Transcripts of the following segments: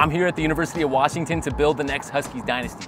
I'm here at the University of Washington to build the next Huskies dynasty.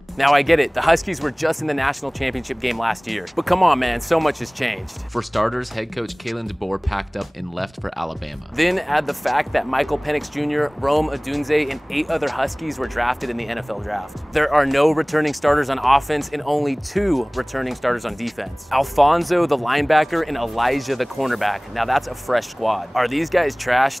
Now I get it, the Huskies were just in the national championship game last year. But come on man, so much has changed. For starters, head coach Kalen DeBoer packed up and left for Alabama. Then add the fact that Michael Penix Jr., Rome Odunze, and eight other Huskies were drafted in the NFL draft. There are no returning starters on offense and only two returning starters on defense. Alfonso, the linebacker, and Elijah, the cornerback. Now that's a fresh squad. Are these guys trash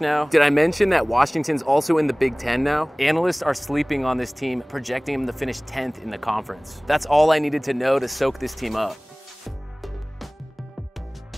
now? Did I mention that Washington's also in the Big Ten now? Analysts are sleeping on this team, projecting them to finish 10th in the conference. That's all I needed to know to soak this team up.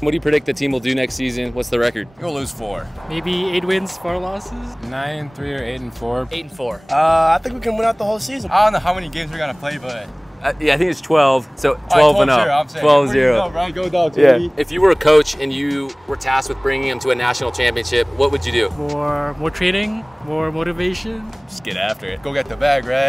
What do you predict the team will do next season? What's the record? We'll lose four. Maybe eight wins, four losses. Nine and three or eight and four. Eight and four. Uh, I think we can win out the whole season. I don't know how many games we're gonna play, but Uh, yeah, I think it's 12. So 12, All right, and up. zero, I'm 12 Where do you 0. go, Brian? Go dogs, Yeah. baby. If you were a coach and you were tasked with bringing them to a national championship, what would you do? More, more training, more motivation. Just get after it. Go get the bag, right?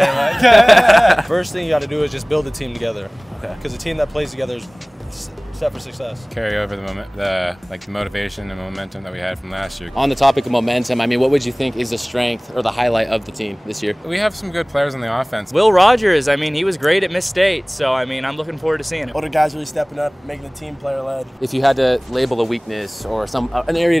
Like, First thing you got to do is just build a team together. Okay. Because a team that plays together is s- set for success. Carry over the moment, the like the motivation and momentum that we had from last year. On the topic of momentum, I mean, what would you think is the strength or the highlight of the team this year? We have some good players on the offense. Will Rogers, I mean, he was great at Miss State, so I mean, I'm looking forward to seeing him. Older guys really stepping up, making the team player led. If you had to label a weakness or some uh, an area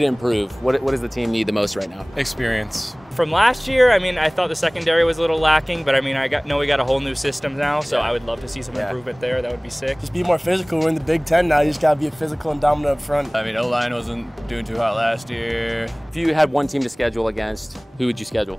to improve, what, what does the team need the most right now? Experience. From last year, I mean, I thought the secondary was a little lacking, but I mean, I got know we got a whole new system now, so Yeah. I would love to see some Yeah. improvement there. That would be sick. Just be more physical. We're in the Big Ten now. You just got to be physical and dominant up front. I mean, O line wasn't doing too hot last year. If you had one team to schedule against, who would you schedule?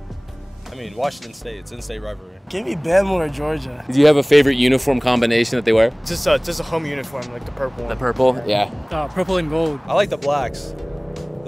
I mean, Washington State, it's in-state rivalry. Give me Bama or Georgia. Do you have a favorite uniform combination that they wear? Just a, just a home uniform, like the purple The one. purple? Yeah. Uh, purple and gold. I like the blacks.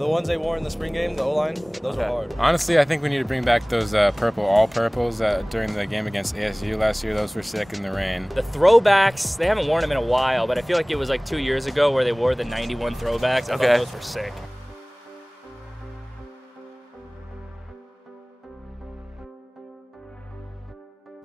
The ones they wore in the spring game, the O-line, those Okay. are hard. Honestly, I think we need to bring back those uh, purple all purples uh, during the game against ASU last year. Those were sick in the rain. The throwbacks, they haven't worn them in a while, but I feel like it was like two years ago where they wore the 91 throwbacks. I Okay. thought those were sick.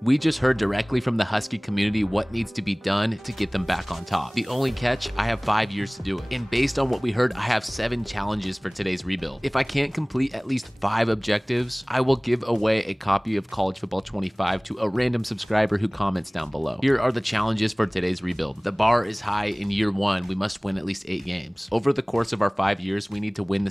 We just heard directly from the Husky community what needs to be done to get them back on top. The only catch, I have five years to do it. And based on what we heard, I have seven challenges for today's rebuild. If I can't complete at least five objectives, I will give away a copy of College Football 25 to a random subscriber who comments down below. Here are the challenges for today's rebuild. The bar is high in year one. We must win at least eight games. Over the course of our five years, we need to win the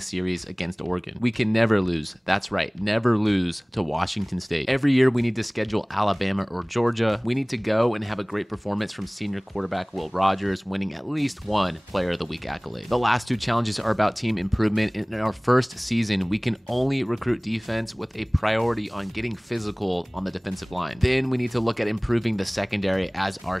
series against Oregon. We can never lose. That's right, never lose to Washington State. Every year, we need to schedule Alabama or Georgia. We need to go and have a great performance from senior quarterback Will Rogers, winning at least one Player of the Week accolade. The last two challenges are about team improvement. In our first season, we can only recruit defense with a priority on getting physical on the defensive line. Then we need to look at improving the secondary as our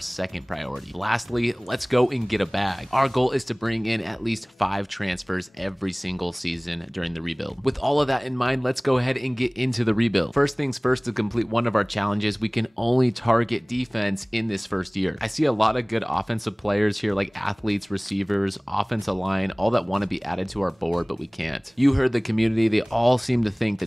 second priority. Lastly, let's go and get a bag. Our goal is to bring in at least five transfers every single season during the rebuild. With all of that in mind, let's go ahead and get into the rebuild. First things first, to complete one of our challenges, we can only target defense in this first year. I see a lot of good offensive players here, like athletes, receivers, offensive line, all that want to be added to our board, but we can't. You heard the community, they all seem to think the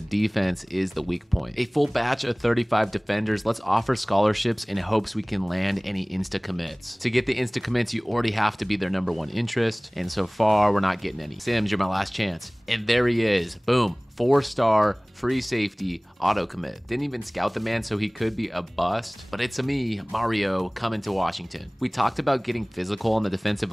defense is the weak point. A full batch of 35 defenders, let's offer scholarships in hopes we can land any insta commits. To get the insta commits, you already have to be their number one interest, and so far, we're not getting any. Sims, you're my last chance. And there he is. Boom. Four star, free safety, auto commit. Didn't even scout the man, so he could be a bust. But it's a me, Mario, coming to Washington. We talked about getting physical on the defensive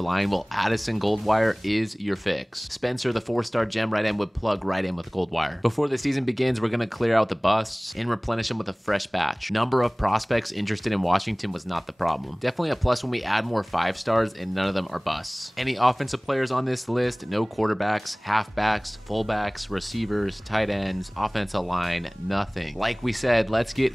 line. Well, Addison Goldwire is your fix. Spencer, the four star gem right end, would plug right in with Goldwire. Before the season begins, we're going to clear out the busts and replenish them with a fresh batch. Number of prospects interested in Washington was not the problem. Definitely a plus when we add more five stars, and none of them are busts. Any offensive players on this list? No quarterbacks, halfbacks, fullbacks, receivers, tight ends, offensive line, nothing. Like we said, let's get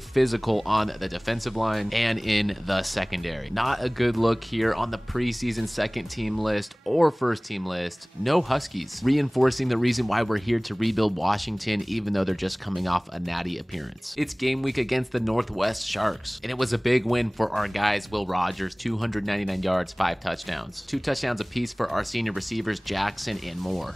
physical on the defensive line and in the secondary. Not a good look here on the preseason second team list or first team list. No Huskies, reinforcing the reason why we're here to rebuild Washington, even though they're just coming off a natty appearance. It's game week against the Northwest Sharks, and it was a big win for our guys, Will Rogers, 299 yards, five touchdowns. Two touchdowns apiece for our senior receivers, Jackson and Moore.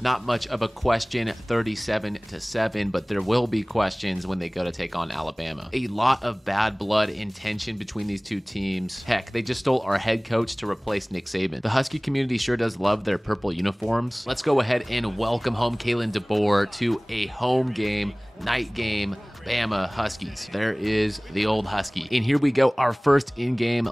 Not much of a question, 37 to 7, but there will be questions when they go to take on Alabama. A lot of bad blood and tension between these two teams. Heck, they just stole our head coach to replace Nick Saban. The Husky community sure does love their purple uniforms. Let's go ahead and welcome home Kalen DeBoer to a home game, night game Bama Huskies. There is the old Husky. And here we go, our first in-game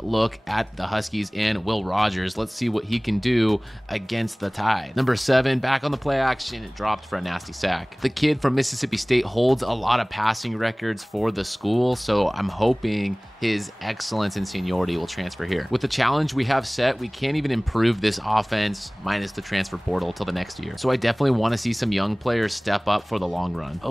look at the Huskies and Will Rogers. Let's see what he can do against the Tide. Number seven, back on the play action, dropped for a nasty sack. The kid from Mississippi State holds a lot of passing records for the school, so I'm hoping his excellence and seniority will transfer here. With the challenge we have set, we can't even improve this offense minus the transfer portal till the next year. So I definitely want to see some young players step up for the long run. A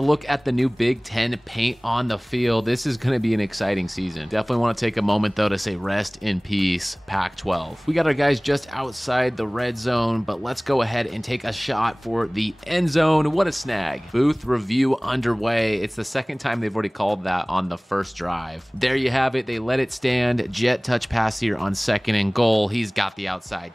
look at the new Big Ten paint on the field. This is going to be an exciting season. Definitely want to take a moment though to say rest in peace, Pac-12. We got our guys just outside the red zone, but let's go ahead and take a shot for the end zone. What a snag. Booth review underway. It's the second time they've already called that on the first drive. There you have it. They let it stand. Jet touch pass here on second and goal. He's got the outside.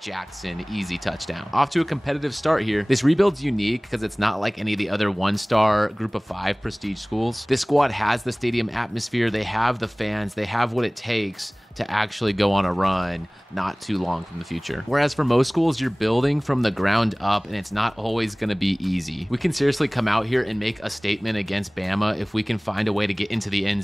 Jackson, easy touchdown. Off to a competitive start here. This rebuild's unique because it's not like any of the other one-star group of five prestige schools. This squad has the stadium atmosphere. They have the fans. They have what it takes to actually go on a run not too long from the future. Whereas for most schools, you're building from the ground up and it's not always going to be easy. We can seriously come out here and make a statement against Bama if we can find a way to get into the end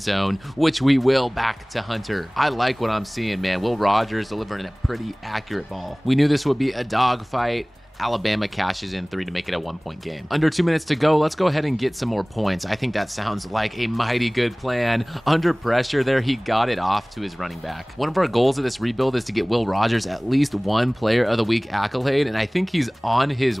zone, which we will back to Hunter. I like what I'm seeing, man. Will Rogers delivering a pretty accurate ball. We knew this would be a dogfight. Alabama cashes in three to make it a one point game. Under two minutes to go, let's go ahead and get some more points. I think that sounds like a mighty good plan. Under pressure there, he got it off to his running back. One of our goals of this rebuild is to get Will Rogers at least one player of the week accolade, and I think he's on his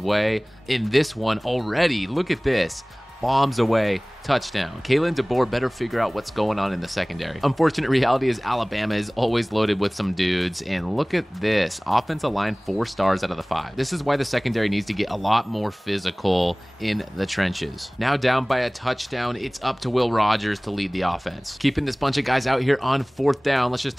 way in this one already. Look at this bombs away, touchdown. Kalen DeBoer better figure out what's going on in the secondary. Unfortunate reality is Alabama is always loaded with some dudes, and look at this. Offensive line, four stars out of the five. This is why the secondary needs to get a lot more physical in the trenches. Now down by a touchdown, it's up to Will Rogers to lead the offense. Keeping this bunch of guys out here on fourth down, let's just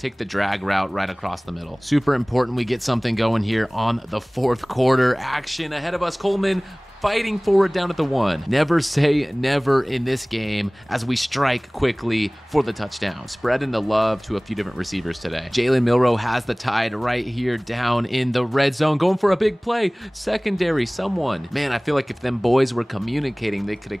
take the drag route right across the middle. Super important we get something going here on the fourth quarter. Action ahead of us, Coleman fighting forward down at the one. Never say never in this game as we strike quickly for the touchdown. Spreading the love to a few different receivers today. Jalen Milroe has the tide right here down in the red zone, going for a big play. Secondary, someone. Man, I feel like if them boys were communicating, they could have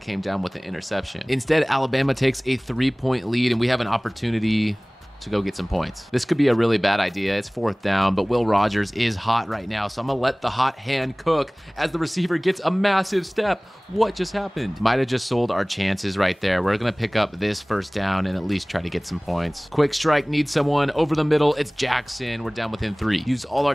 came down with an interception. Instead, Alabama takes a three-point lead, and we have an opportunity to go get some points. This could be a really bad idea. It's fourth down, but Will Rogers is hot right now, so I'm going to let the hot hand cook as the receiver gets a massive step. What just happened? Might have just sold our chances right there. We're going to pick up this first down and at least try to get some points. Quick strike needs someone over the middle. It's Jackson. We're down within three. Use all our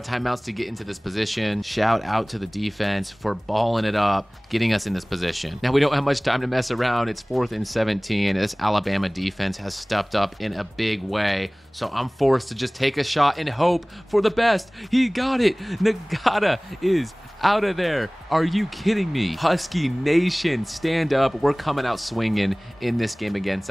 timeouts to get into this position. Shout out to the defense for balling it up, getting us in this position. Now, we don't have much time to mess around. It's fourth and 17. This Alabama defense has stepped up in a big way so I'm forced to just take a shot and hope for the best. He got it. Ngata is out of there. Are you kidding me? Husky Nation, stand up. We're coming out swinging in this game against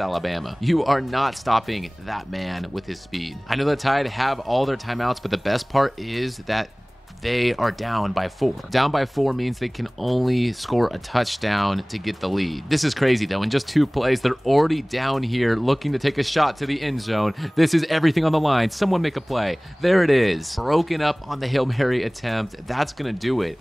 Alabama. You are not stopping that man with his speed. I know the Tide have all their timeouts, but the best part is that they are down by four. Down by four means they can only score a touchdown to get the lead. This is crazy though. In just two plays, they're already down here looking to take a shot to the end zone. This is everything on the line. Someone make a play. There it is. Broken up on the Hail Mary attempt. That's going to do it.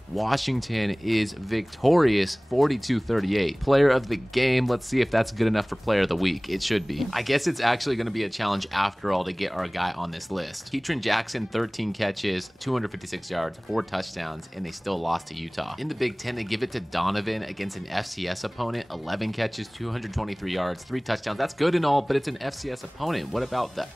Washington is victorious 42-38. Player of the game. Let's see if that's good enough for player of the week. It should be. I guess it's actually going to be a challenge after all to get our guy on this list. Ketron Jackson, 13 catches, 256 yards yards, four touchdowns, and they still lost to Utah. In the Big Ten, they give it to Donovan against an FCS opponent, 11 catches, 223 yards, three touchdowns. That's good and all, but it's an FCS opponent. What about the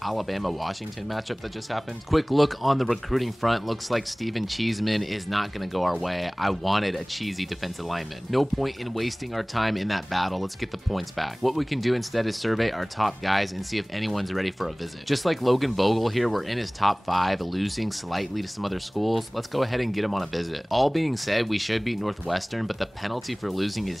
Alabama-Washington matchup that just happened? Quick look on the recruiting front. Looks like Steven Cheeseman is not going to go our way. I wanted a cheesy defensive lineman. No point in wasting our time in that battle. Let's get the points back. What we can do instead is survey our top guys and see if anyone's ready for a visit. Just like Logan Vogel here, we're in his top five, losing slightly to some other schools. Let's go ahead and get them on a visit. All being said, we should beat Northwestern, but the penalty for losing is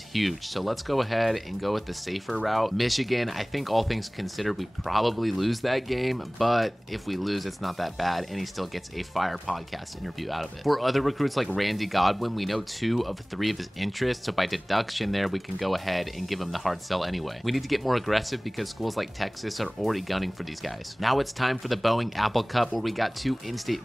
huge. So let's go ahead and go with the safer route. Michigan, I think all things considered, we probably lose that game, but if we lose, it's not that bad, and he still gets a fire podcast interview out of it. For other recruits like Randy Godwin, we know two of three of his interests, so by deduction there, we can go ahead and give him the hard sell anyway. We need to get more aggressive because schools like Texas are already gunning for these guys. Now it's time for the Boeing Apple Cup where we got two in-state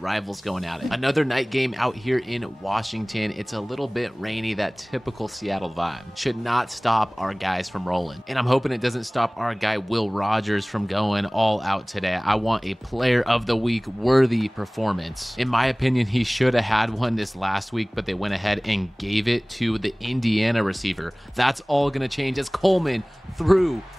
rivals going at it. Another night game out here in Washington. It's a little bit rainy, that typical Seattle vibe. Should not stop our guys from rolling. And I'm hoping it doesn't stop our guy Will Rogers from going all out today. I want a player of the week worthy performance. In my opinion, he should have had one this last week, but they went ahead and gave it to the Indiana receiver. That's all going to change as Coleman threw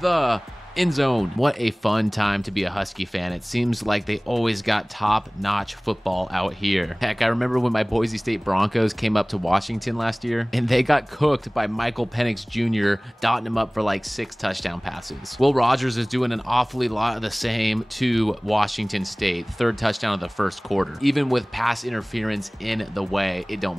the end zone. What a fun time to be a Husky fan. It seems like they always got top-notch football out here. Heck, I remember when my Boise State Broncos came up to Washington last year, and they got cooked by Michael Penix Jr., dotting him up for like six touchdown passes. Will Rogers is doing an awfully lot of the same to Washington State. Third touchdown of the first quarter. Even with pass interference in the way, it don't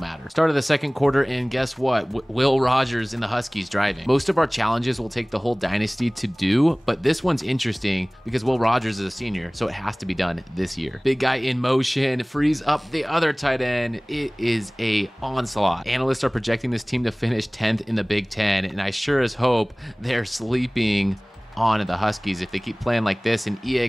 matter. Start of the second quarter, and guess what? W Will Rogers and the Huskies driving. Most of our challenges will take the whole dynasty to do, but this one's interesting because Will Rogers is a senior, so it has to be done this year. Big guy in motion, frees up the other tight end. It is a onslaught. Analysts are projecting this team to finish 10th in the Big Ten, and I sure as hope they're sleeping on the Huskies if they keep playing like this in EA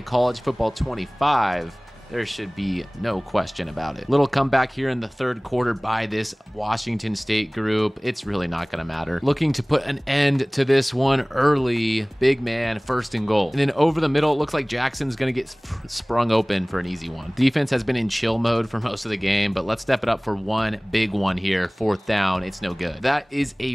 College Football 25 there should be no question about it. Little comeback here in the third quarter by this Washington State group. It's really not going to matter. Looking to put an end to this one early. Big man, first and goal. And then over the middle, it looks like Jackson's going to get sprung open for an easy one. Defense has been in chill mode for most of the game, but let's step it up for one big one here. Fourth down. It's no good. That is a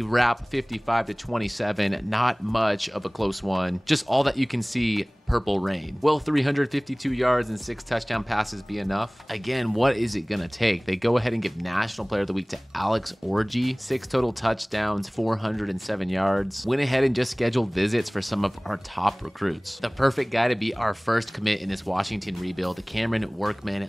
wrap 55 to 27. Not much of a close one. Just all that you can see Purple Rain. Will 352 yards and six touchdown passes be enough? Again, what is it going to take? They go ahead and give National Player of the Week to Alex Orji. Six total touchdowns, 407 yards. Went ahead and just scheduled visits for some of our top recruits. The perfect guy to be our first commit in this Washington rebuild, Cameron Workman.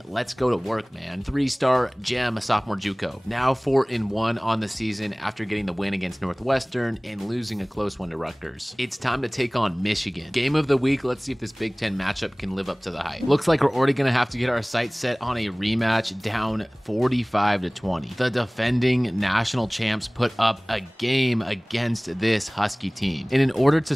Let's go to work, man. Three-star gem, a sophomore JUCO. Now four in one on the season after getting the win against Northwestern and losing a close one to Rutgers. It's time to take on Michigan. Game of the week, let's see see if this Big Ten matchup can live up to the hype. Looks like we're already going to have to get our sights set on a rematch down 45 to 20. The defending national champs put up a game against this Husky team. And in order to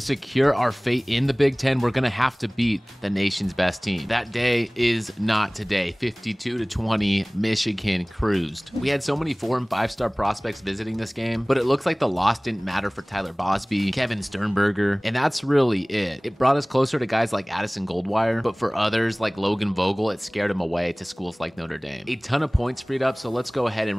secure our fate in the Big Ten, we're going to have to beat the nation's best team. That day is not today. 52 to 20, Michigan cruised. We had so many four and five star prospects visiting this game, but it looks like the loss didn't matter for Tyler Bosby, Kevin Sternberger, and that's really it. It brought us closer to guys guys like Addison Goldwire, but for others like Logan Vogel, it scared him away to schools like Notre Dame. A ton of points freed up, so let's go ahead and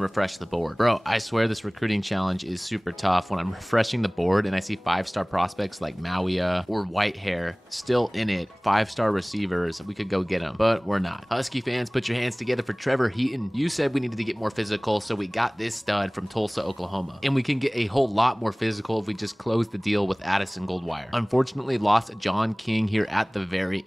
refresh the board. Bro, I swear this recruiting challenge is super tough when I'm refreshing the board and I see five-star prospects like Mawia or Whitehair still in it, five-star receivers. We could go get them, but we're not. Husky fans, put your hands together for Trevor Heaton. You said we needed to get more physical, so we got this stud from Tulsa, Oklahoma. And we can get a whole lot more physical if we just close the deal with Addison Goldwire. Unfortunately, lost John King here at the very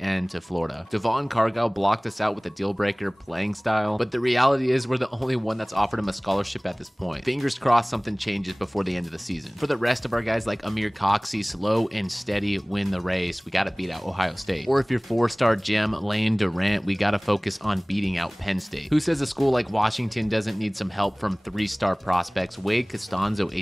end to Florida. Devon Cargill blocked us out with a deal breaker playing style, but the reality is we're the only one that's offered him a scholarship at this point. Fingers crossed something changes before the end of the season. For the rest of our guys like Amir Coxey, slow and steady win the race. We got to beat out Ohio State. Or if you're four-star gem Lane Durant, we got to focus on beating out Penn State. Who says a school like Washington doesn't need some help from three-star prospects? Wade Costanzo, a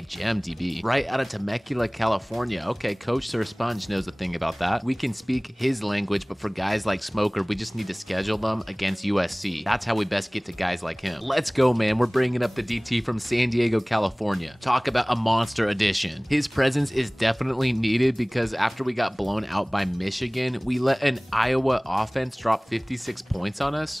gem DB, right out of Temecula, California. Okay, Coach Sir Sponge knows a thing about that. We can speak his language, but for guys like Smoker, we just need to schedule them against USC. That's how we best get to guys like him. Let's go, man. We're bringing up the DT from San Diego, California. Talk about a monster addition. His presence is definitely needed because after we got blown out by Michigan, we let an Iowa offense drop 56 points on us.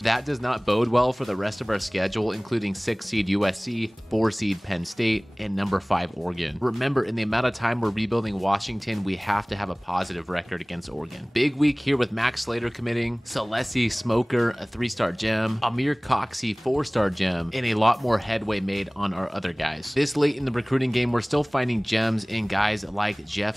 That does not bode well for the rest of our schedule, including 6 seed USC, 4 seed Penn State, and number 5 Oregon. Remember, in the amount of time we're rebuilding Washington, we have to have a positive record against Oregon. Big week here with Max Slater committing, Celesi Smoker, a three-star gem, Amir Coxey, four-star gem, and a lot more headway made on our other guys. This late in the recruiting game, we're still finding gems in guys like Jeff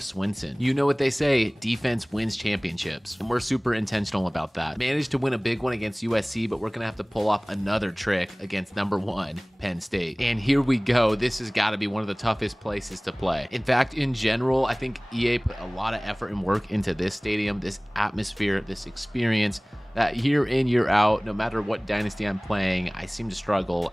Swinson. You know what they say, defense wins championships, and we're super intentional about that. Managed to win a big one against USC, but we're gonna have to pull off another trick against number one, Penn State. And here we go. This has got to be one of the toughest places to play. In fact, in general, I think EA put a lot of effort and work into this stadium, this atmosphere, this experience that year in, year out, no matter what dynasty I'm playing, I seem to struggle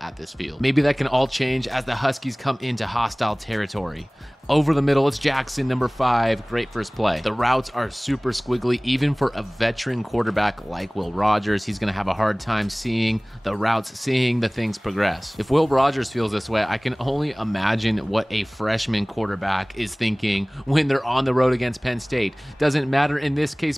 at this field. Maybe that can all change as the Huskies come into hostile territory. Over the middle, it's Jackson, number five. Great first play. The routes are super squiggly, even for a veteran quarterback like Will Rogers. He's going to have a hard time seeing the routes, seeing the things progress. If Will Rogers feels this way, I can only imagine what a freshman quarterback is thinking when they're on the road against Penn State. Doesn't matter in this case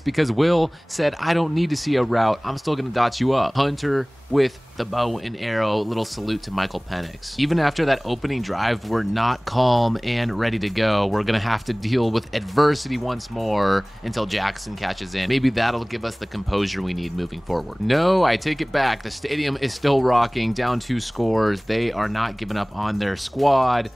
because Will said, I don't need to see a route. I'm still going to dot you up. Hunter with the bow and arrow little salute to Michael Penix. Even after that opening drive, we're not calm and ready to go. We're going to have to deal with adversity once more until Jackson catches in. Maybe that'll give us the composure we need moving forward. No, I take it back. The stadium is still rocking, down two scores. They are not giving up on their squad.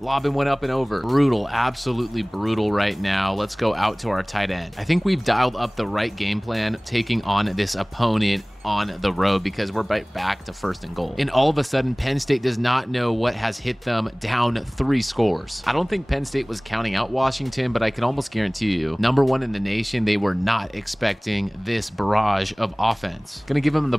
Lobbin went up and over. Brutal, absolutely brutal right now. Let's go out to our tight end. I think we've dialed up the right game plan taking on this opponent on the road because we're back to first and goal. And all of a sudden, Penn State does not know what has hit them down three scores. I don't think Penn State was counting out Washington, but I can almost guarantee you, number one in the nation, they were not expecting this barrage of offense. Gonna give them the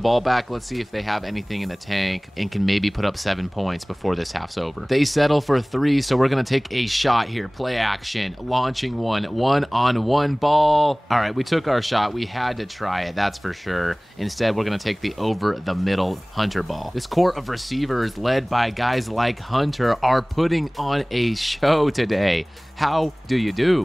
ball back. Let's see if they have anything in the tank and can maybe put up seven points before this half's over. They settle for three, so we're gonna take a shot here. Play action, launching one, one on one ball. All right, we took our shot. We had to try it, that's for sure. Instead, we're going to take the over the middle Hunter ball. This core of receivers led by guys like Hunter are putting on a show today. How do you do?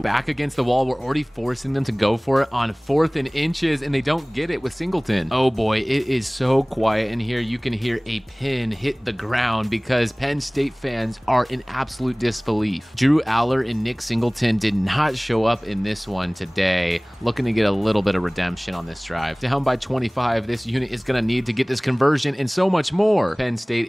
Back against the wall, we're already forcing them to go for it on fourth and inches, and they don't get it with Singleton. Oh boy, it is so quiet in here. You can hear a pin hit the ground because Penn State fans are in absolute disbelief. Drew Allar and Nick Singleton did not show up in this one today, looking to get a little bit of redemption on this drive. To Down by 25, this unit is going to need to get this conversion and so much more. Penn State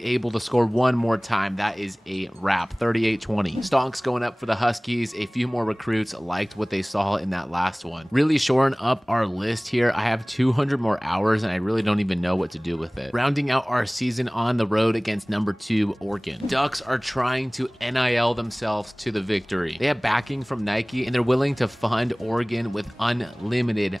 able to score one more time. That is a wrap, 38-20. Stonks going up for the Huskies a few more recruits liked what they saw in that last one. Really shoring up our list here. I have 200 more hours and I really don't even know what to do with it. Rounding out our season on the road against number two, Oregon. Ducks are trying to NIL themselves to the victory. They have backing from Nike and they're willing to fund Oregon with unlimited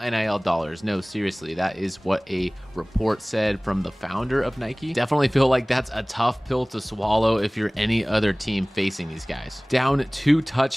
NIL dollars. No, seriously, that is what a report said from the founder of Nike. Definitely feel like that's a tough pill to swallow if you're any other team facing these guys. Down two touchdowns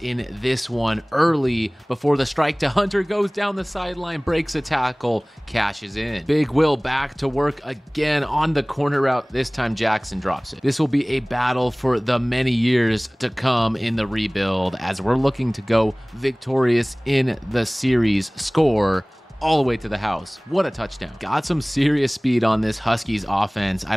in this one early before the strike to Hunter goes down the sideline, breaks a tackle, cashes in. Big Will back to work again on the corner route. This time Jackson drops it. This will be a battle for the many years to come in the rebuild as we're looking to go victorious in the series score all the way to the house. What a touchdown. Got some serious speed on this Huskies offense. I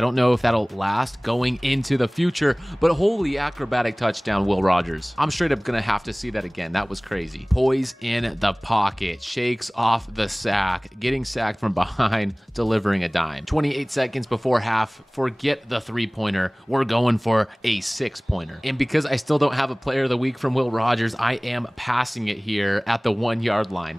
don't know if that'll last going into the future, but holy acrobatic touchdown, Will Rogers. I'm straight up gonna have to see that again. That was crazy. Poise in the pocket, shakes off the sack, getting sacked from behind, delivering a dime. 28 seconds before half, forget the three pointer. We're going for a six pointer. And because I still don't have a player of the week from Will Rogers, I am passing it here at the one yard line.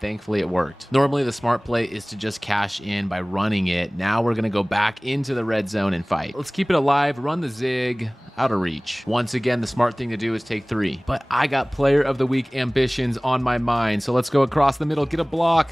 Thankfully, it worked. Normally, the smart play is to just cash in by running it. Now we're going to go back into the red zone and fight. Let's keep it alive, run the zig, out of reach. Once again, the smart thing to do is take three. But I got player of the week ambitions on my mind. So let's go across the middle, get a block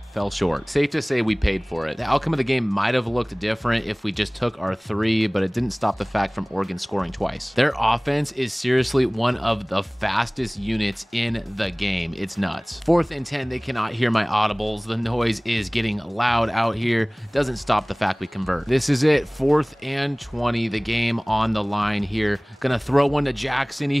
fell short. Safe to say we paid for it. The outcome of the game might have looked different if we just took our three, but it didn't stop the fact from Oregon scoring twice. Their offense is seriously one of the fastest units in the game. It's nuts. Fourth and 10, they cannot hear my audibles. The noise is getting loud out here. Doesn't stop the fact we convert. This is it. Fourth and 20, the game on the line here. Gonna throw one to Jackson. He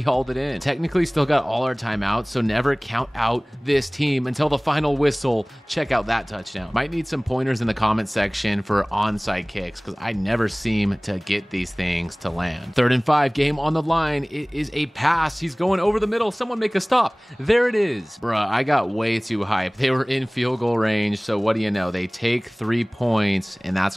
hauled it in. Technically still got all our timeouts, so never count out this team until the final whistle. Check out that touchdown? Might need some pointers in the comment section for onside kicks because I never seem to get these things to land. Third and five, game on the line. It is a pass. He's going over the middle. Someone make a stop. There it is. Bruh, I got way too hyped. They were in field goal range. So what do you know? They take three points and that's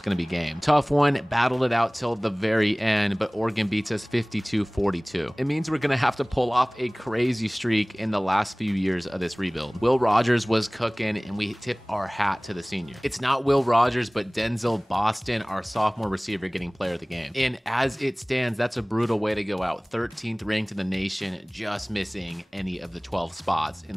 going to be game. Tough one. Battled it out till the very end, but Oregon beats us 52 42. It means we're going to have to pull off a crazy streak in the last few years of this rebuild. Will Rogers was cooking and we tip our hat to the senior. It's not Will Rogers, but Denzel Boston, our sophomore receiver, getting player of the game. And as it stands, that's a brutal way to go out. 13th ranked in the nation, just missing any of the 12 spots in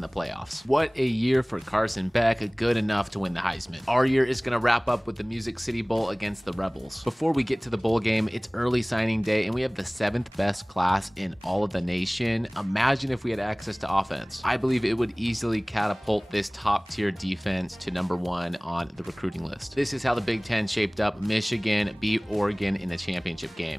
the playoffs. What a year for Carson Beck, good enough to win the Heisman. Our year is going to wrap up with the Music City Bowl against the Rebels. Before we get to the bowl game, it's early signing day and we have the seventh best class in all of the nation. Imagine if we had access to offense. I believe it would easily catapult this top tier defense to number one on the recruiting list. This is how the Big Ten shaped up. Michigan beat Oregon in the championship game.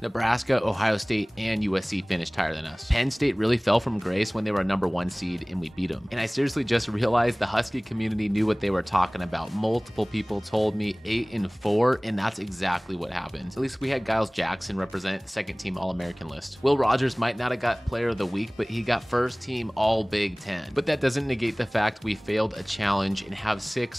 Nebraska, Ohio State, and USC finished higher than us. Penn State really fell from grace when they were a number one seed and we beat them. And I seriously just realized the Husky community knew what they were talking about. Multiple people told me eight and four, and that's exactly what happened. At least we had Giles Jackson represent second team All American list. Will Rogers might not have got player of the week, but he got first team All Big Ten. But that doesn't negate the fact we failed a challenge and have six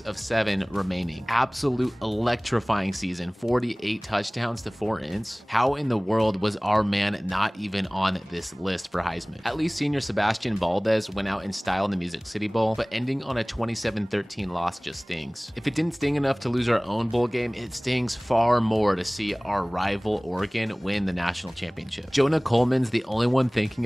of seven remaining. Absolute electrifying season, 48 touchdowns to four ints. How in the world was our man not even on this list for Heisman? At least senior Sebastian Valdez went out in style in the Music City Bowl, but ending on a 27-13 loss just stings. If it didn't sting enough to lose our own bowl game, it stings far more to see our rival Oregon win the national championship. Jonah Coleman's the only one thinking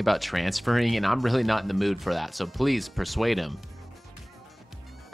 about transferring, and I'm really not in the mood for that, so please persuade him.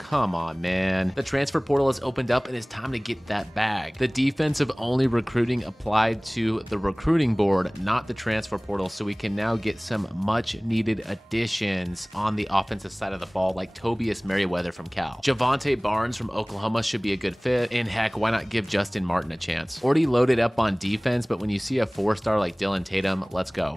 Come on, man. The transfer portal has opened up and it's time to get that bag. The defensive only recruiting applied to the recruiting board, not the transfer portal, so we can now get some much needed additions on the offensive side of the ball, like Tobias Merriweather from Cal. Javante Barnes from Oklahoma should be a good fit, and heck, why not give Justin Martin a chance? Already loaded up on defense, but when you see a four star like Dylan Tatum, let's go.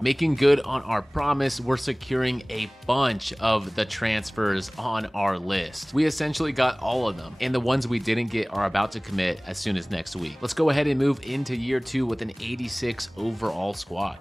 Making good on our promise, we're securing a bunch of the transfers on our list. We essentially got all of them, and the ones we didn't get are about to commit as soon as next week. Let's go ahead and move into year two with an 86 overall squad.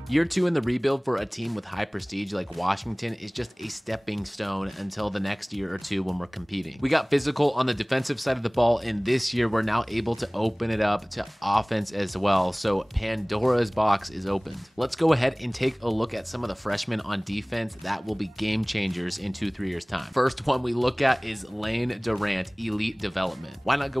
Year two in the rebuild for a team with high prestige like Washington is just a stepping stone until the next year or two when we're competing. We got physical on the defensive side of the ball, and this year we're now able to open it up to offense as well. So Pandora's box is opened. Let's go ahead and take a look at some of the freshmen on defense that will be game changers in two, three years' time. First one we look at is Lane Durant, elite development. Why not go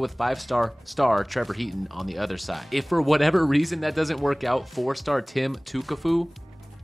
with five-star star Trevor Heaton on the other side? If for whatever reason that doesn't work out, four-star Tim Tukafu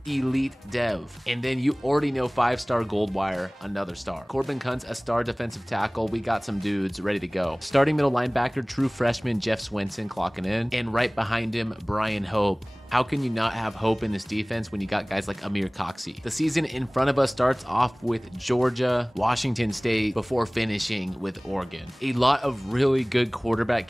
elite dev. And then you already know five star Goldwire, another star. Corbin Kuntz, a star defensive tackle. We got some dudes ready to go. Starting middle linebacker, true freshman Jeff Swenson clocking in. And right behind him, Brian Hope. How can you not have hope in this defense when you got guys like Amir Coxey? The season in front of us starts off with Georgia, Washington State, before finishing with Oregon. A lot of really good quarterback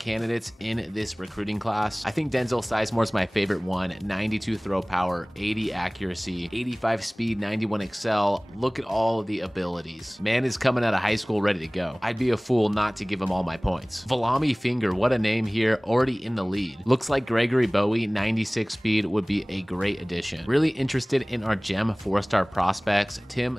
candidates in this recruiting class. I think Denzel Sizemore is my favorite one. 92 throw power, 80 accuracy, 85 speed, 91 excel. Look at all the abilities. Man is coming out of high school ready to go. I'd be a fool not to give him all my points. Valami Finger, what a name here, already in the lead. Looks like Gregory Bowie, 96 speed speed would be a great addition. Really interested in our gem four-star prospects, Tim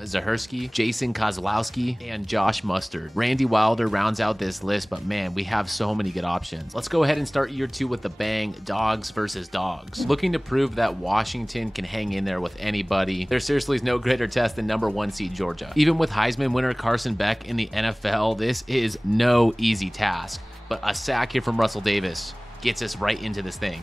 Zahersky, Jason Kozlowski, and Josh Mustard. Randy Wilder rounds out this list, but man, we have so many good options. Let's go ahead and start year two with the bang, dogs versus dogs. Looking to prove that Washington can hang in there with anybody. There seriously is no greater test than number one seed Georgia. Even with Heisman winner Carson Beck in the NFL, this is no easy task. But a sack here from Russell Davis gets us right into this thing.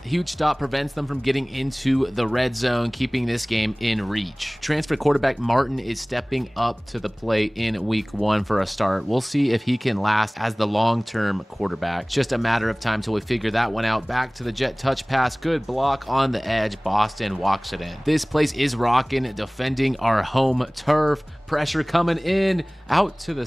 Huge stop prevents them from getting into the red zone, keeping this game in reach. Transfer quarterback Martin is stepping up to the plate in week one for a start. We'll see if he can last as the long-term quarterback. Just a matter of time till we figure that one out. Back to the jet touch pass. Good block on the edge. Boston walks it in. This place is rocking, defending our home turf Pressure coming in, out to the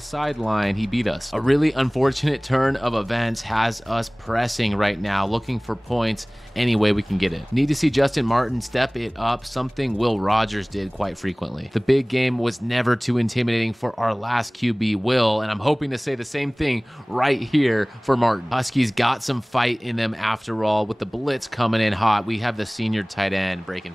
sideline. He beat us. A really unfortunate turn of events has us pressing right now, looking for points any way we can get it. Need to see Justin Martin step it up, something Will Rogers did quite frequently. The big game was never too intimidating for our last QB, Will, and I'm hoping to say the same thing right here for Martin. Huskies got some fight in them after all, with the blitz coming in hot. We have the senior tight end breaking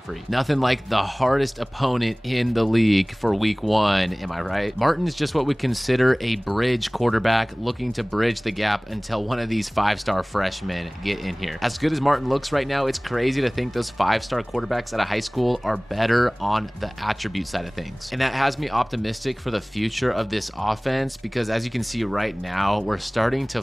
free. Nothing like the hardest opponent in the league for week one, am I right? Martin is just what we consider a bridge quarterback looking to bridge the gap until one of these five-star freshmen get in here. As good as Martin looks right now, it's crazy to think those five-star quarterbacks at a high school are better on the attribute side of things. And that has me optimistic for the future of this offense because as you can see right now, we're starting to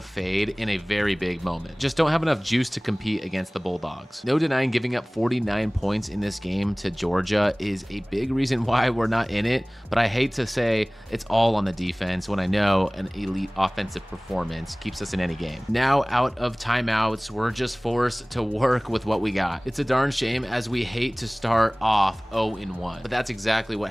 fade in a very big moment. Just don't have enough juice to compete against the Bulldogs. No denying giving up 49 points in this game to Georgia is a big reason why we're not in it, but I hate to say it's all on the defense when I know an elite offensive performance keeps us in any game. Now out of timeouts, we're just forced to work with what we got. It's a darn shame as we hate to start off 0 in 1, but that's exactly what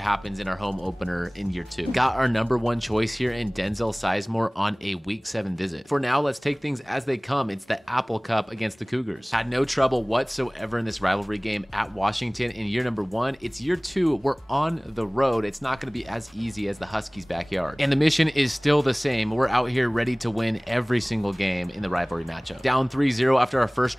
happens in our home opener in year two. Got our number one choice here in Denzel Sizemore on a week seven visit. For now, let's take things as they come. It's the Apple Cup against the Cougars. Had no trouble whatsoever in this rivalry game at Washington in year number one. It's year two. We're on the road. It's not going to be as easy as the Huskies backyard. And the mission is still the same. We're out here ready to win every single game in the rivalry matchup. Down 3-0 after our first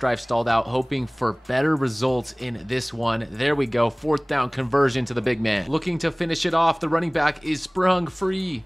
drive stalled out, hoping for better results in this one. There we go. Fourth down conversion to the big man. Looking to finish it off. The running back is sprung free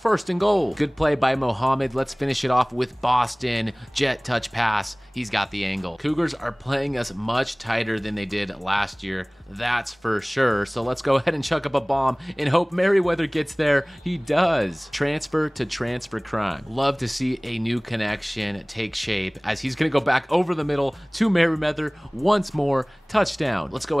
first and goal. Good play by Mohammed. Let's finish it off with Boston. Jet touch pass. He's got the angle. Cougars are playing us much tighter than they did last year. That's for sure. So let's go ahead and chuck up a bomb and hope Merriweather gets there. He does. Transfer to transfer crime. Love to see a new connection take shape as he's going to go back over the middle to Merriweather once more. Touchdown. Let's go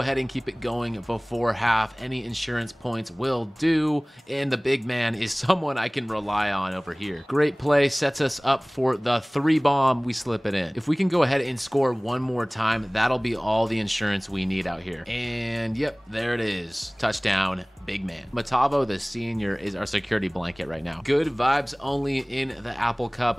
ahead and keep it going before half. Any insurance points will do. And the big man is someone I can rely on over here. Great play sets us up for the three bomb. We slip it in. If we can go ahead and score one more time, that'll be all the insurance we need out here. And yep, there it is. Touchdown big man. Matavo, the senior, is our security blanket right now. Good vibes only in the Apple Cup.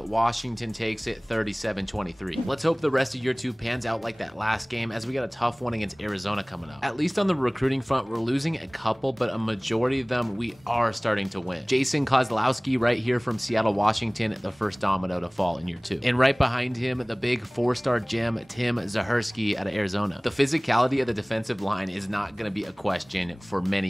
Washington takes it 37-23. Let's hope the rest of year two pans out like that last game as we got a tough one against Arizona coming up. At least on the recruiting front, we're losing a couple, but a majority of them we are starting to win. Jason Kozlowski right here from Seattle, Washington, the first domino to fall in year two. And right behind him, the big four-star gem, Tim Zahersky out of Arizona. The physicality of the defensive line is not going to be a question for many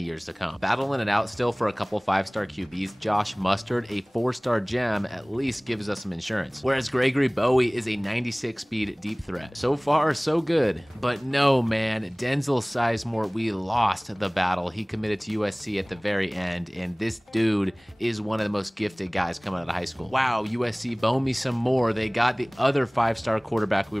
years to come come. Battling it out still for a couple five-star QBs, Josh Mustard, a four-star gem, at least gives us some insurance. Whereas Gregory Bowie is a 96-speed deep threat. So far, so good. But no, man, Denzel Sizemore, we lost the battle. He committed to USC at the very end, and this dude is one of the most gifted guys coming out of high school. Wow, USC bone me some more. They got the other five-star quarterback we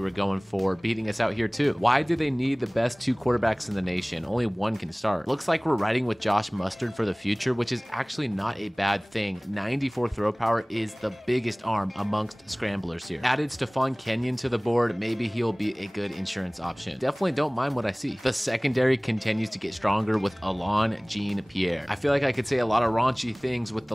were going for, beating us out here too. Why do they need the best two quarterbacks in the nation? Only one can start. Looks like we're riding with Josh Josh Mustard for the future, which is actually not a bad thing. 94 throw power is the biggest arm amongst scramblers here. Added Stephon Kenyon to the board, maybe he'll be a good insurance option. Definitely don't mind what I see. The secondary continues to get stronger with Alon Jean Pierre. I feel like I could say a lot of raunchy things with the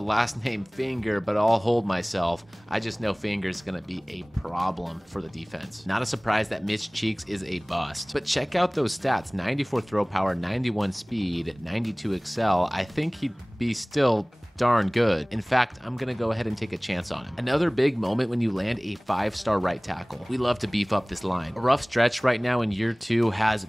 last name Finger, but I'll hold myself. I just know Finger's gonna be a problem for the defense. Not a surprise that Mitch Cheeks is a bust, but check out those stats. 94 throw power, 91 speed, 92 excel, I think he'd be still darn good. In fact, I'm to go ahead and take a chance on him. Another big moment when you land a five-star right tackle. We love to beef up this line. A rough stretch right now in year two has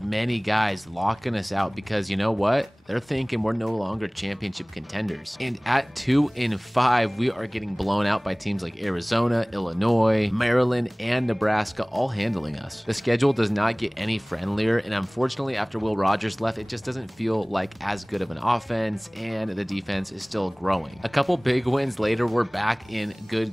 many guys locking us out because you know what? They're thinking we're no longer championship contenders. And at two in five, we are getting blown out by teams like Arizona, Illinois, Maryland, and Nebraska all handling us. The schedule does not get any friendlier, and unfortunately, after Will Rogers left, it just doesn't feel like as good of an offense, and the defense is still growing. A couple big wins later, we're back in good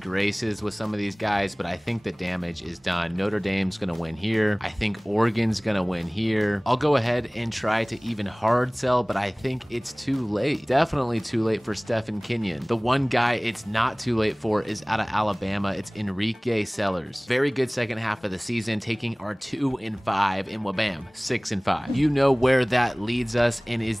graces with some of these guys, but I think the damage is done. Notre Dame's gonna win here. I think Oregon's gonna win here. I'll go ahead and try to even hard sell, but I I think it's too late. Definitely too late for Stephen Kenyon. The one guy it's not too late for is out of Alabama. It's Enrique Sellers. Very good second half of the season, taking our two and five, and wabam, six and five. You know where that leads us, and is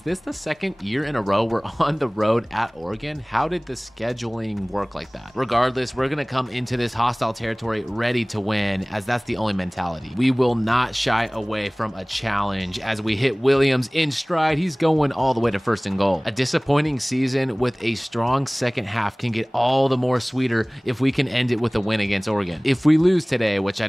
this the second year in a row we're on the road at Oregon? How did the scheduling work like that? Regardless, we're gonna come into this hostile territory ready to win, as that's the only mentality. We will not shy away from a challenge as we hit Williams in stride. He's going all the way to first and goal. A disappointing season with a strong second half can get all the more sweeter if we can end it with a win against Oregon. If we lose today, which I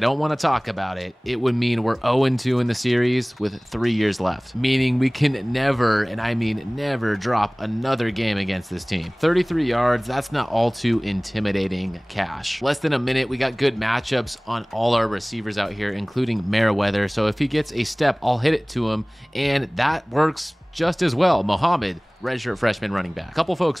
don't want to talk about it, it would mean we're 0-2 in the series with three years left, meaning we can never, and I mean never, drop another game against this team. 33 yards, that's not all too intimidating cash. Less than a minute, we got good matchups on all our receivers out here, including Merriweather. so if he gets a step, I'll hit it to him, and that works just as well. Mohammed, redshirt freshman running back. A couple folks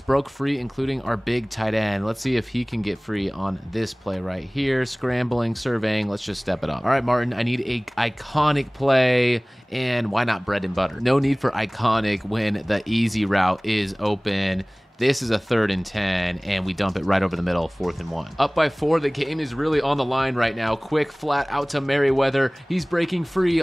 broke free, including our big tight end. Let's see if he can get free on this play right here. Scrambling, surveying. Let's just step it up. All right, Martin, I need a iconic play, and why not bread and butter? No need for iconic when the easy route is open. This is a third and 10, and we dump it right over the middle, fourth and one. Up by four, the game is really on the line right now. Quick flat out to Merriweather. He's breaking free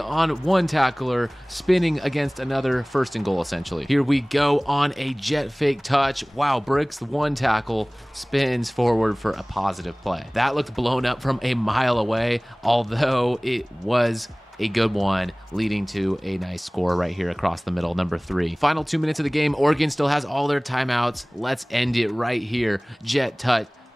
on one tackler, spinning against another first and goal, essentially. Here we go on a jet fake touch. Wow, breaks one tackle, spins forward for a positive play. That looked blown up from a mile away, although it was a good one, leading to a nice score right here across the middle, number three. Final two minutes of the game. Oregon still has all their timeouts. Let's end it right here. Jet tut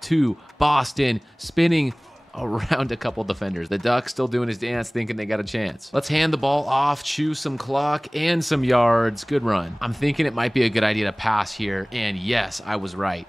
to Boston, spinning around a couple defenders. The Duck still doing his dance, thinking they got a chance. Let's hand the ball off, chew some clock and some yards. Good run. I'm thinking it might be a good idea to pass here, and yes, I was right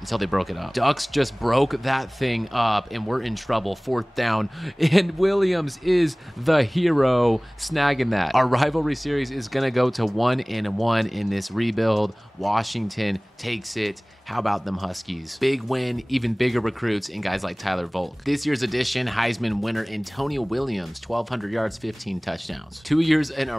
until they broke it up. Ducks just broke that thing up and we're in trouble. Fourth down. And Williams is the hero snagging that. Our rivalry series is going to go to one and one in this rebuild. Washington takes it. How about them Huskies? Big win, even bigger recruits, and guys like Tyler Volk. This year's edition, Heisman winner Antonio Williams, 1,200 yards, 15 touchdowns. Two years in a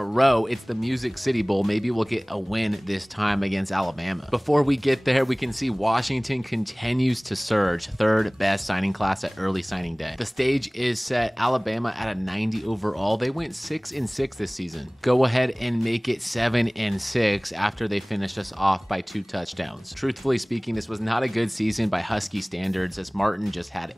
row, it's the Music City Bowl. Maybe we'll get a win this time against Alabama. Before we get there, we can see Washington continues to surge, third best signing class at early signing day. The stage is set. Alabama at a 90 overall. They went six and six this season. Go ahead and make it seven and six after they finished us off by two touchdowns. Truthfully speaking, speaking, this was not a good season by Husky standards as Martin just had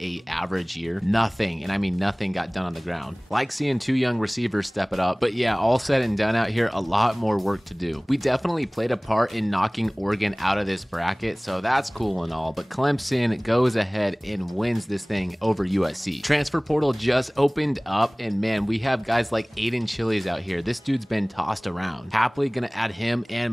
a average year. Nothing, and I mean nothing got done on the ground. Like seeing two young receivers step it up, but yeah, all said and done out here, a lot more work to do. We definitely played a part in knocking Oregon out of this bracket, so that's cool and all, but Clemson goes ahead and wins this thing over USC. Transfer portal just opened up, and man, we have guys like Aidan Chiles out here. This dude's been tossed around. Happily gonna add him and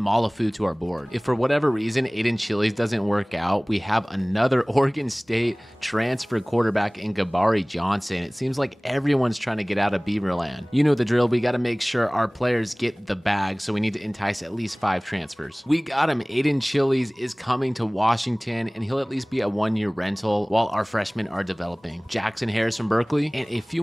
Malafu to our board. If for whatever reason Aidan Chiles doesn't didn't work out, we have another Oregon State transfer quarterback in Gabarri Johnson. It seems like everyone's trying to get out of Beaverland. You know the drill. We got to make sure our players get the bag, so we need to entice at least five transfers. We got him. Aidan Chiles is coming to Washington, and he'll at least be a one-year rental while our freshmen are developing. Jackson Harris from Berkeley, and a few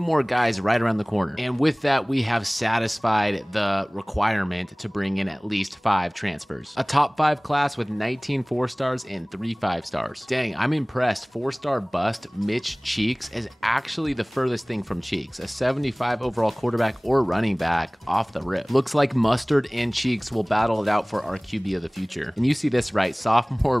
more guys right around the corner. And with that, we have satisfied the requirement to bring in at least five transfers. A top five class with 19 four stars and three five stars. Dang, I'm impressed. Four star bust Mitch Cheeks is actually the furthest thing from Cheeks, a 75 overall quarterback or running back off the rip. Looks like Mustard and Cheeks will battle it out for our QB of the future. And you see this right, sophomore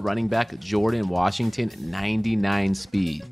running back Jordan Washington, 99 speed.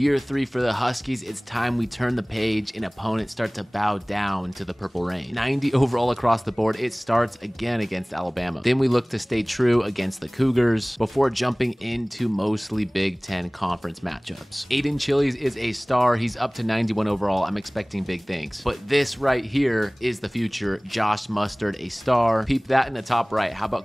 Year three for the Huskies, it's time we turn the page and opponents start to bow down to the Purple Rain. 90 overall across the board, it starts again against Alabama. Then we look to stay true against the Cougars before jumping into mostly Big Ten conference matchups. Aidan Chiles is a star, he's up to 91 overall, I'm expecting big things. But this right here is the future, Josh Mustard, a star. Peep that in the top right, how about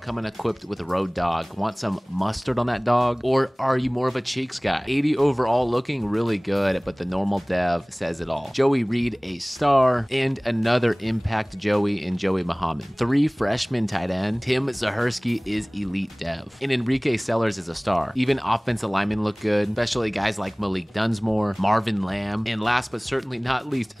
coming equipped with a road dog? Want some mustard on that dog? Or are you more of a cheeks guy? 80 overall looking really good, but the normal dev says it all. Joey Reed, a star, and another impact Joey in Joey Muhammad. Three freshman tight end. Tim Zahersky is elite dev. And Enrique Sellers is a star. Even offensive linemen look good, especially guys like Malik Dunsmore, Marvin Lamb, and last but certainly not least,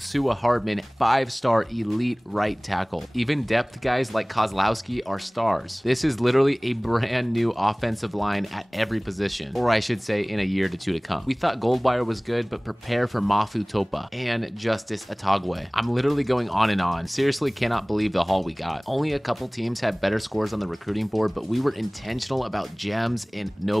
Sua Hardman, five-star elite right tackle. Even depth guys like Kozlowski are stars. This is literally a brand new offensive line at every position, or I should say in a year to two to come. We thought Goldwire was good, but prepare for Mafu Topa and Justice Atagwe. I'm literally going on and on. Seriously cannot believe the haul we got. Only a couple teams had better scores on the recruiting board, but we were intentional about gems and no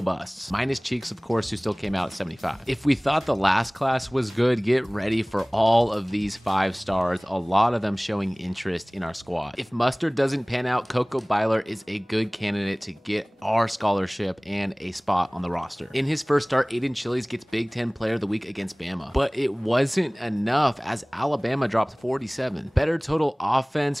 busts. Minus Cheeks, of course, who still came out at 75. If we thought the last class was good, get ready for all of these five stars, a lot of them showing interest in our squad. If Mustard doesn't pan out, Coco Byler is a good candidate to get our scholarship and a spot on the roster. In his first start, Aidan Chiles gets Big Ten Player of the Week against Bama, but it wasn't enough as Alabama dropped 47. Better total offense,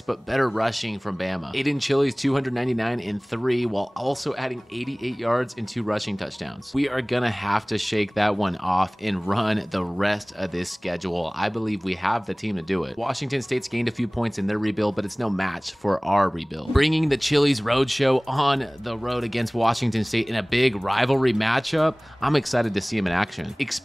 but better rushing from Bama. Aidan Chiles 299 in three, while also adding 88 yards and two rushing touchdowns. We are gonna have to shake that one off and run the rest of this schedule. I believe we have the team to do it. Washington State's gained a few points in their rebuild, but it's no match for our rebuild. Bringing the Chiles Roadshow on the road against Washington State in a big rivalry matchup, I'm excited to see him in action.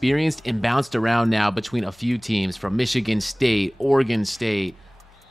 Experienced and bounced around now between a few teams from Michigan State, Oregon State,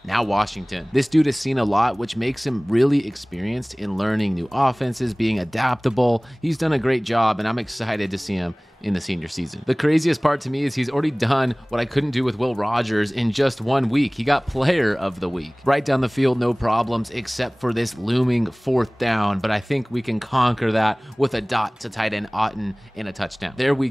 now Washington. This dude has seen a lot, which makes him really experienced in learning new offenses, being adaptable. He's done a great job, and I'm excited to see him in the senior season. The craziest part to me is he's already done what I couldn't do with Will Rogers in just one week. He got player of the week. Right down the field, no problems, except for this looming fourth down, but I think we can conquer that with a dot to tight end Otten and a touchdown. There we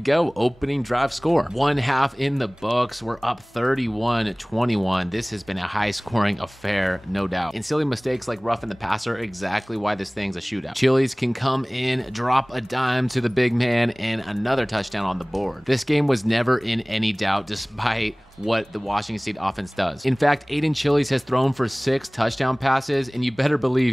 go, opening drive score. One half in the books. We're up 31-21. This has been a high scoring affair, no doubt. And silly mistakes like roughing the passer are exactly why this thing's a shootout. Chiles can come in, drop a dime to the big man, and another touchdown touchdown on the board. This game was never in any doubt despite what the Washington State offense does. In fact, Aidan Chiles has thrown for six touchdown passes, and you better believe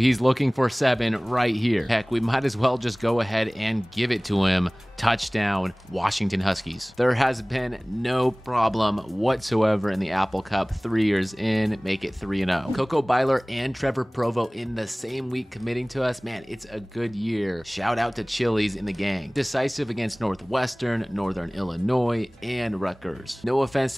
he's looking for seven right here. Heck, we might as well just go ahead and give it to him. Touchdown, Washington Huskies. There has been no problem whatsoever in the Apple Cup three years in, make it 3 0. Coco Byler and Trevor Provo in the same week committing to us. Man, it's a good year. Shout out to Chiles in the gang. Decisive against Northwestern, Northern Illinois, and Rutgers. No offense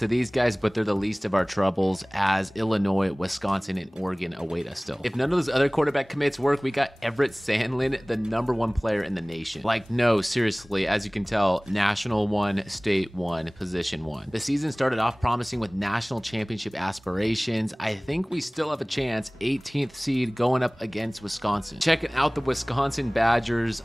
to these guys, but they're the least of our troubles as Illinois, Wisconsin, and Oregon await us still. If none of those other quarterback commits work, we got Everett Sandlin, the number one player in the nation. Like, no, seriously, as you can tell, national one, state one, position one. The season started off promising with national championship aspirations. I think we still have a chance, 18th seed going up against Wisconsin. Checking out the Wisconsin Badgers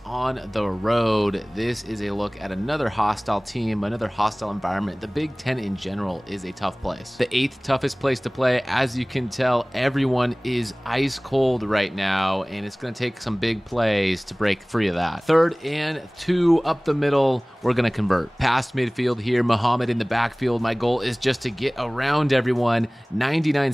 on the road. This is a look at another hostile team, another hostile environment. The Big Ten in general is a tough place. The eighth toughest place to play. As you can tell, everyone is ice cold right now, and it's going to take some big plays to break free of that. Third and two up the middle. We're going to convert. Past midfield here, Muhammad in the backfield. My goal is just to get around everyone. 99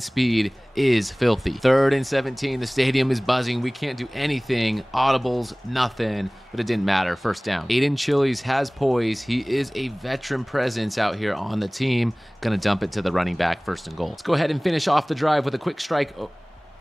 speed is filthy. Third and 17. The stadium is buzzing. We can't do anything. Audibles, nothing. But it didn't matter. First down. Aidan Chiles has poise. He is a veteran presence out here on the team. Gonna dump it to the running back. First and goal. Let's go ahead and finish off the drive with a quick strike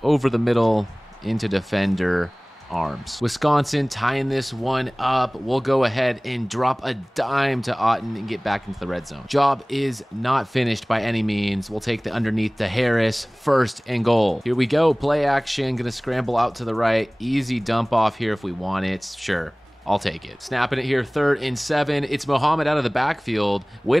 over the middle into defender arms. Wisconsin tying this one up. We'll go ahead and drop a dime to Otten and get back into the red zone. Job is not finished by any means. We'll take the underneath to Harris. First and goal. Here we go. Play action. Gonna scramble out to the right. Easy dump off here if we want it. Sure. I'll take it. Snapping it here, third and seven. It's Muhammad out of the backfield. Way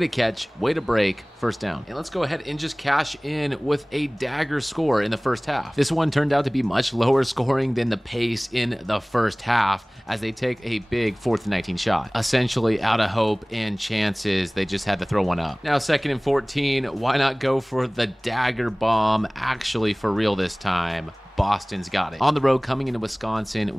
to catch, way to break, first down. And let's go ahead and just cash in with a dagger score in the first half. This one turned out to be much lower scoring than the pace in the first half as they take a big fourth and 19 shot. Essentially out of hope and chances, they just had to throw one up. Now second and 14, why not go for the dagger bomb actually for real this time? Boston's got it. On the road, coming into Wisconsin,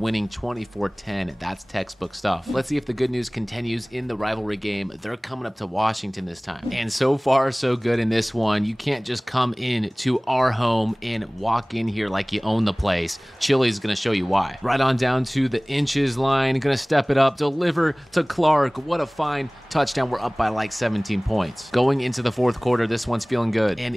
winning 24-10. That's textbook stuff. Let's see if the good news continues in the rivalry game. They're coming up to Washington this time. And so far, so good in this one. You can't just come in to our home and walk in here like you own the place. Chiles gonna show you why. Right on down to the inches line, gonna step it up, deliver to Clark. What a fine touchdown. We're up by like 17 points. Going into the fourth quarter, this one's feeling good. And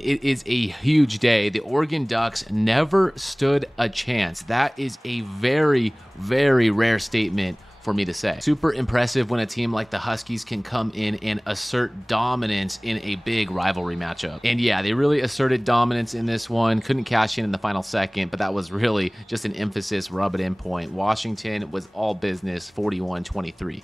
it is a huge day. The Oregon Ducks never stood a chance. That is a very, very rare statement for me to say. Super impressive when a team like the Huskies can come in and assert dominance in a big rivalry matchup. And yeah, they really asserted dominance in this one. Couldn't cash in in the final second, but that was really just an emphasis, rub it in point. Washington was all business 41-23.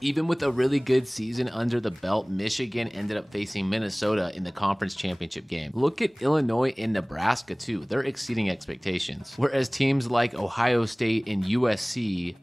Even with a really good season under the belt, Michigan ended up facing Minnesota in the conference championship game. Look at Illinois and Nebraska too. They're exceeding expectations. Whereas teams like Ohio State and USC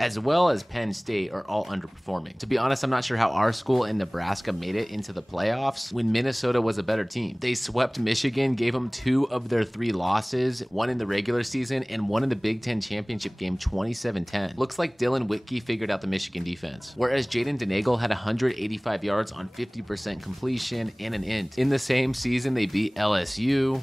as well as Penn State are all underperforming. To be honest, I'm not sure how our school and Nebraska made it into the playoffs when Minnesota was a better team. They swept Michigan, gave them two of their three losses, one in the regular season and one in the Big Ten championship game 27-10. Looks like Dylan Wittke figured out the Michigan defense. Whereas Jaden Denagle had 185 yards on 50% completion and an int. In the same season, they beat LSU,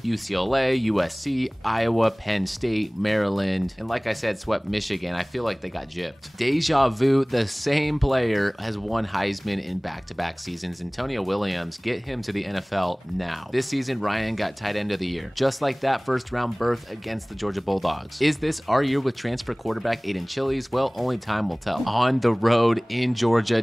UCLA, USC, Iowa, Penn State, Maryland, and like I said, swept Michigan. I feel like they got gypped. Deja vu, the same player has won Heisman in back-to-back seasons. Antonio Williams, get him to the NFL now. This season, Ryan got tight end of the year, just like that first round berth against the Georgia Bulldogs. Is this our year with transfer quarterback Aidan Chiles? Well, only time will tell. On the road in Georgia,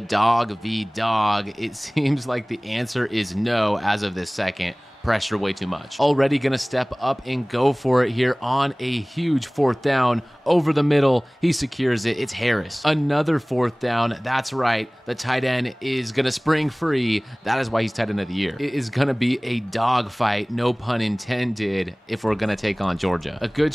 dog v dog, it seems like the answer is no as of this second pressure way too much. Already gonna step up and go for it here on a huge fourth down over the middle. He secures it. It's Harris. Another fourth down. That's right. The tight end is gonna spring free. That is why he's tight end of the year. It is gonna be a dogfight, no pun intended, if we're gonna take on Georgia. A good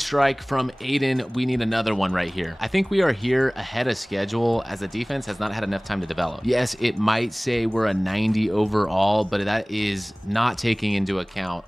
strike from Aidan. We need another one right here. I think we are here ahead of schedule as the defense has not had enough time to develop. Yes, it might say we're a 90 overall, but that is not taking into account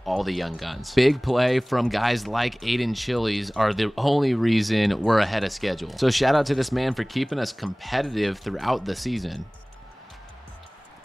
all the young guns. Big play from guys like Aidan Chiles are the only reason we're ahead of schedule. So shout out to this man for keeping us competitive throughout the season.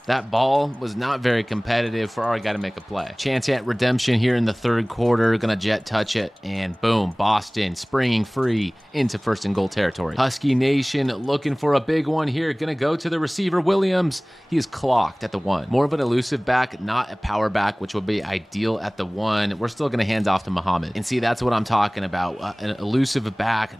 That ball was not very competitive for our guy to make a play. Chance at redemption here in the third quarter. Gonna jet touch it, and boom, Boston springing free into first and goal territory. Husky Nation looking for a big one here. Gonna go to the receiver, Williams. He is clocked at the one. More of an elusive back, not a power back, which would be ideal at the one. We're still gonna hand off to Muhammad. And see, that's what I'm talking about. Uh, an elusive back,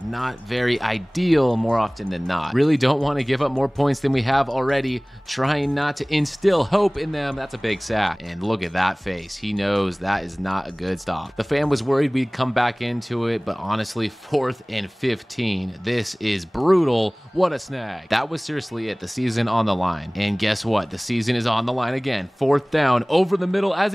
not very ideal more often than not. Really don't want to give up more points than we have already. Trying not to instill hope in them. That's a big sack. And look at that face. He knows that is not a good stop. The fan was worried we'd come back into it, but honestly, fourth and 15. This is brutal. What a snag. That was seriously it. The season on the line. And guess what? The season is on the line again. Fourth down over the middle as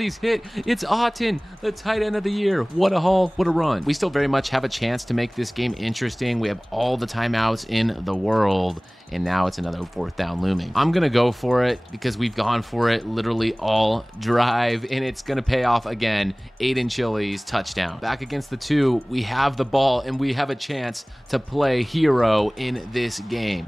he's hit. It's Otten, the tight end of the year. What a haul. What a run. We still very much have a chance to make this game interesting. We have all the timeouts in the world and now it's another fourth down looming. I'm gonna go for it because we've gone for it literally all drive, and it's gonna pay off again. Aidan Chiles touchdown. Back against the two, we have the ball and we have a chance to play hero in this game.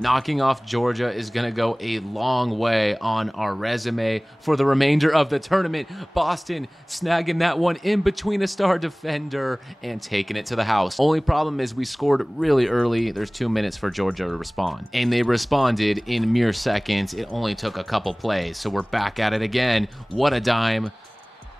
Knocking off Georgia is gonna go a long way on our resume for the remainder of the tournament. Boston snagging that one in between a star defender and taking it to the house. Only problem is we scored really early. There's two minutes for Georgia to respond, and they responded in mere seconds. It only took a couple plays, so we're back at it again. What a dime.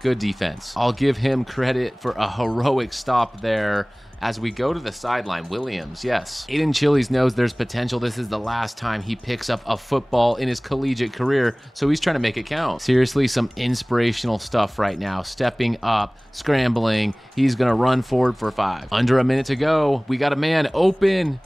Good defense. I'll give him credit for a heroic stop there. As we go to the sideline, Williams, yes. Aidan Chiles knows there's potential. This is the last time he picks up a football in his collegiate career, so he's trying to make it count. Seriously, some inspirational stuff right now. Stepping up, scrambling. He's going to run forward for five. Under a minute to go. We got a man open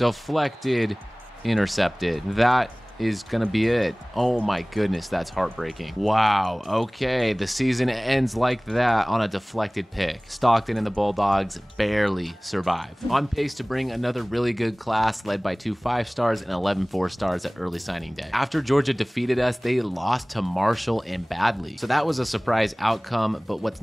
deflected, intercepted. That is going to be it. Oh my goodness, that's heartbreaking. Wow. Okay, the season ends like that on a deflected pick. Stockton and the Bulldogs barely survive. On pace to bring another really good class led by two five stars and 11 four stars at early signing day. After Georgia defeated us, they lost to Marshall and badly. So that was a surprise outcome, but what's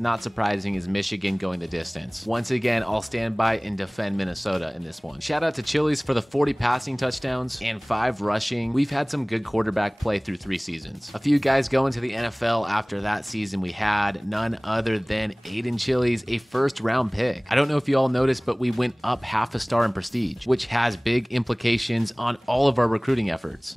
not surprising is Michigan going the distance. Once again, I'll stand by and defend Minnesota in this one. Shout out to Chiles for the 40 passing touchdowns and five rushing. We've had some good quarterback play through three seasons. A few guys going to the NFL after that season we had none other than Aidan Chiles, a first round pick. I don't know if you all noticed, but we went up half a star in prestige, which has big implications on all of our recruiting efforts.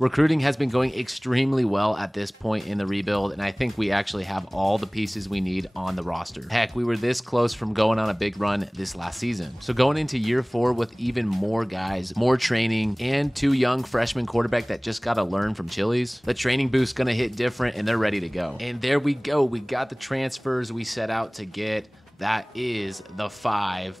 Recruiting has been going extremely well at this point in the rebuild, and I think we actually have all the pieces we need on the roster. Heck, we were this close from going on a big run this last season. So going into year four with even more guys, more training, and two young freshman quarterback that just got to learn from Chiles, the training boost's gonna hit different and they're ready to go. And there we go. We got the transfers we set out to get. That is the five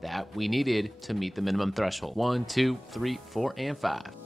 that we needed to meet the minimum threshold. One, two, three, four, and five.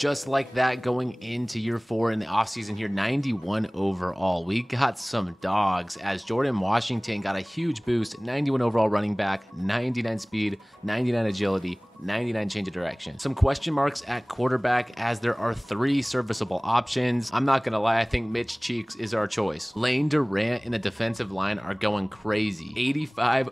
Just like that going into year four in the offseason here 91 overall. We got some dogs as jordan washington got a huge boost 91 overall running back 99 speed 99 agility 99 change of direction. Some question marks at quarterback as there are three serviceable options. I'm not gonna lie, I think Mitch Cheeks is our choice. Lane Durant in the defensive line are going crazy. 85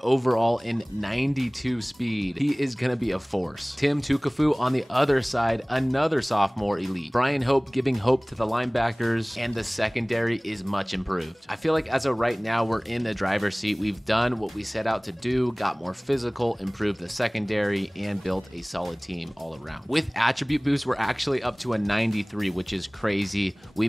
overall and 92 speed. He is gonna be a force. Tim Tukafu on the other side, another sophomore elite. Brian Hope giving hope to the linebackers, and the secondary is much improved. I feel like as of right now, we're in the driver's seat. We've done what we set out to do, got more physical, improved the secondary, and built built a solid team all around. With attribute boost, we're actually up to a 93, which is crazy. We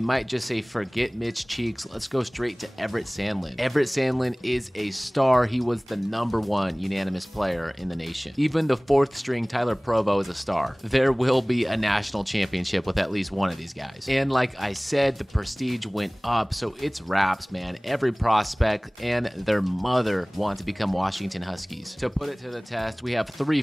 might just say, forget Mitch Cheeks. Let's go straight to Everett Sandlin. Everett Sandlin is a star. He was the number one unanimous player in the nation. Even the fourth string Tyler Provo is a star. There will be a national championship with at least one of these guys. And like I said, the prestige went up, so it's wraps, man. Every prospect and their mother want to become Washington Huskies. To put it to the test, we have three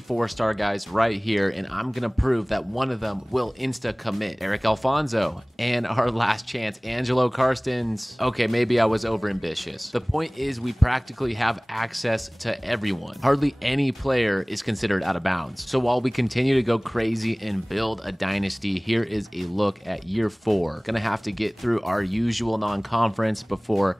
four-star guys guys right here, and I'm to prove that one of them will insta commit. Eric Alfonso and our last chance, Angelo Karstens. Okay, maybe I was over ambitious. The point is, we practically have access to everyone. Hardly any player is considered out of bounds. So while we continue to go crazy and build a dynasty, here is a look at year four. Gonna have to get through our usual non conference before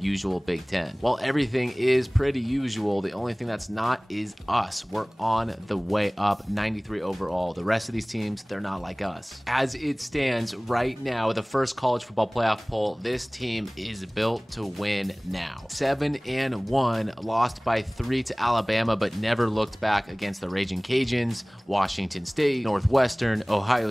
usual Big Ten. While everything is pretty usual, the only thing that's not is us. We're on the way up, 93 overall. The rest of these teams, they're not like us. As it stands right now, the first college football playoff poll, this team is built to win now. Seven and one, lost by three to Alabama, but never looked back against the Raging Cajuns, Washington State, Northwestern, Ohio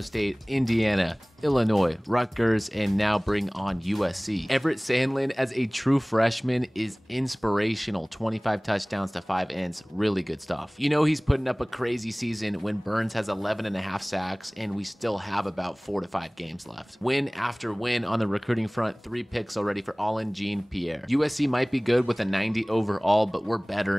State, Indiana, Illinois, Rutgers, and now bring on USC. Everett Sandlin as a true freshman is inspirational. 25 touchdowns to five ends. Really good stuff. You know he's putting up a crazy season when Burns has 11 and a half sacks and we still have about four to five games left. Win after win on the recruiting front. Three picks already for Allen Jean Pierre. USC might be good with a 90 overall, but we're better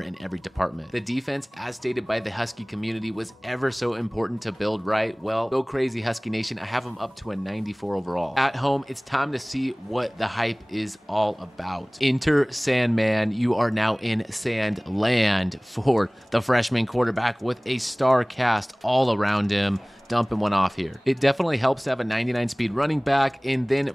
in every department. The defense, as stated by the Husky community, was ever so important to build right. Well, go crazy Husky Nation. I have them up to a 94 overall. At home, it's time to see what the hype is all about. Enter Sandman. You are now in Sand Land for the freshman quarterback with a star cast all around him dumping one off here. It definitely helps to have a 99 speed running back and then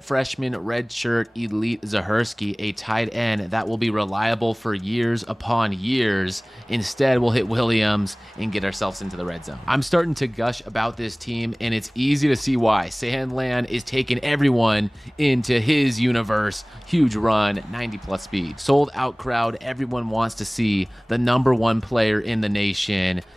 freshman redshirt elite Zahersky, a tight end that will be reliable for years upon years. Instead, we'll hit Williams and get ourselves into the red zone. I'm starting to gush about this team and it's easy to see why. Sandland is taking everyone into his universe. Huge run, 90 plus speed. Sold out crowd. Everyone wants to see the number one player in the nation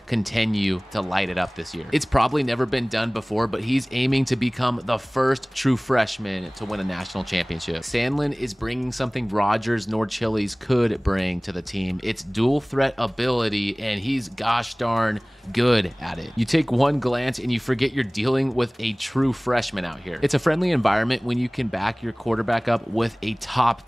continue to light it up this year. It's probably never been done before, but he's aiming to become the first true freshman to win a national championship. Sandlin is bringing something Rogers nor Chiles could bring to the team. It's dual threat ability, and he's gosh darn good at it. You take one glance and you forget you're dealing with a true freshman out here. It's a friendly environment when you can back your quarterback up with a top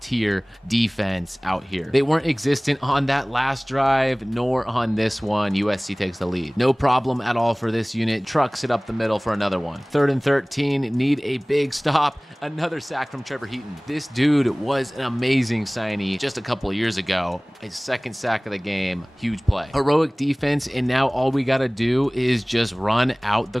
tier defense out here. They weren't existent on that last drive, nor on this one. USC takes the lead. No problem at all for this unit. Trucks it up the middle for another one. Third and 13, need a big stop. Another sack from Trevor Heaton. This dude was an amazing signee just a couple years ago. His second sack of the game, huge play. Heroic defense, and now all we got to do is just run out the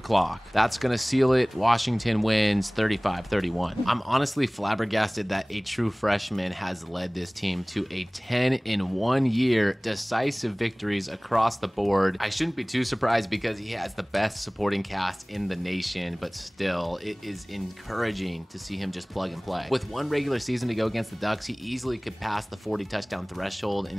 clock. That's going to seal it. Washington wins 35 31. I'm honestly flabbergasted that a true freshman has led this team to a 10 in one year decisive victories across the board. I shouldn't be too surprised because he has the best supporting cast in the nation, but still, it is encouraging to see him just plug and play. With one regular season to go against the Ducks, he easily could pass the 40 touchdown threshold in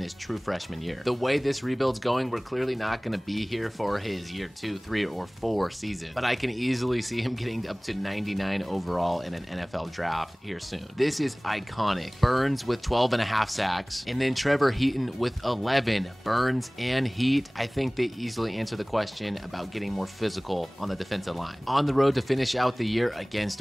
his true freshman year. The way this rebuild's going, we're clearly not going to be here for his year two, three, or four season, but I can easily see him getting up to 99 overall in an NFL draft here soon. This is iconic. Burns with 12 and a half sacks, and then Trevor Heaton with 11. Burns and Heat, I think they easily answer the question about getting more physical on the defensive line. On the road to finish out the year against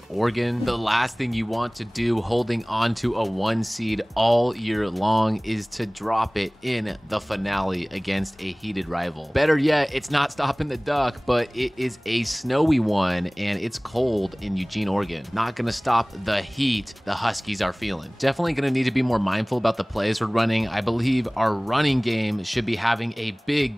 Oregon, the last thing you want to do holding on to a one seed all year long is to drop it in the finale against a heated rival. Better yet, it's not stopping the duck, but it is a snowy one and it's cold in Eugene, Oregon. Not to stop the heat the Huskies are feeling. Definitely to need to be more mindful about the plays we're running. I believe our running game should be having a big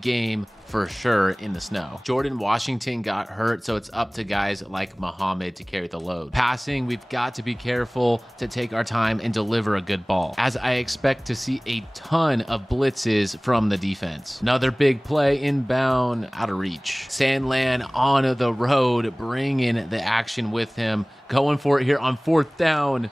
game for sure in the snow. Jordan Washington got hurt, so it's up to guys like Muhammad to carry the load. Passing, we've got to be careful to take our time and deliver a good ball, as I expect to see a ton of blitzes from the defense. Another big play inbound, out of reach. Sandland on the road, bringing the action with him, going for it here on fourth down.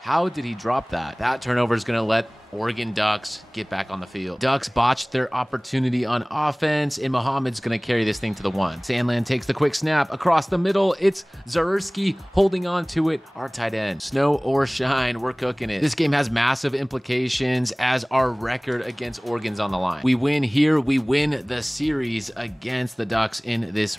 How did he drop that? That turnover is going to let Oregon Ducks get back on the field. Ducks botched their opportunity on offense, and Muhammad's going to carry this thing to the one. Sandland takes the quick snap across the middle. It's Zahersky holding on to it, our tight end. Snow or shine, we're cooking it. This game has massive implications as our record against Oregon's on the line. We win here, we win the series against the Ducks in this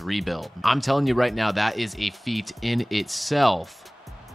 rebuild. I'm telling you right now, that is a feat in itself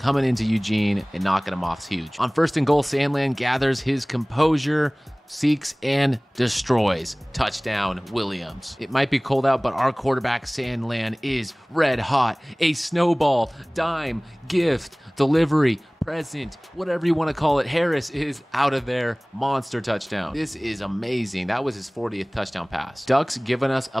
coming into Eugene and knocking him off is huge. On first and goal, Sandland gathers his composure, seeks and destroys. Touchdown, Williams. It might be cold out, but our quarterback, Sandland, is red hot. A snowball, dime, gift, delivery, present, whatever you want to call it. Harris is out of there. Monster touchdown. This is amazing. That was his 40th touchdown pass. Ducks giving us a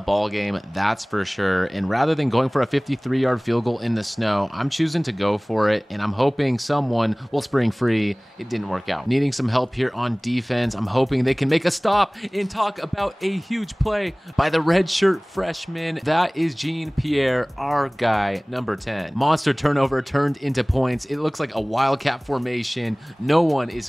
ball game, that's for sure. And rather than going for a 53 yard field goal in the snow, I'm choosing to go for it. And I'm hoping someone will spring free. It didn't work out. Needing some help here on defense. I'm hoping they can make a stop and talk about a huge play by the redshirt freshman. That is Jean Pierre, our guy, number 10. Monster turnover turned into points. It looks like a wild wildcat formation. No one is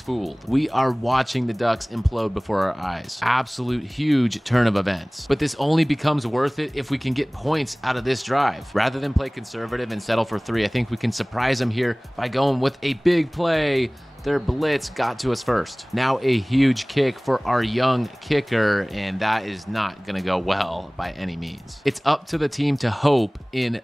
fooled. We are watching the Ducks implode before our eyes. Absolute huge turn of events. But this only becomes worth it if we can get points out of this drive. Rather than play conservative and settle for three, I think we can surprise them here by going with a big play their blitz got to us first. Now a huge kick for our young kicker, and that is not going to go well by any means. It's up to the team to hope in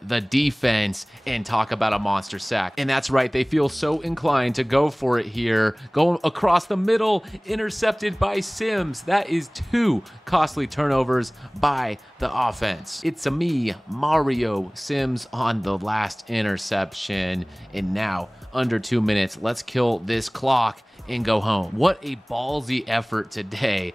the defense and talk about a monster sack. And that's right, they feel so inclined to go for it here. Going across the middle, intercepted by Sims. That is two costly turnovers by the offense. It's a me, Mario Sims on the last interception. And now under two minutes. Let's kill this clock and go home. What a ballsy effort today.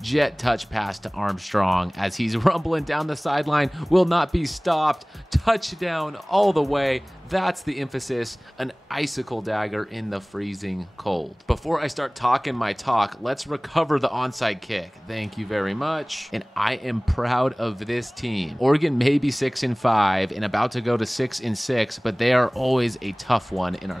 Jet touch pass to Armstrong as he's rumbling down the sideline, will not be stopped. Touchdown all the way. That's the emphasis, an icicle dagger in the freezing cold. Before I start talking my talk, let's recover the onside kick. Thank you very much. And I am proud of this team. Oregon may be six and five and about to go to six and six, but they are always a tough one in our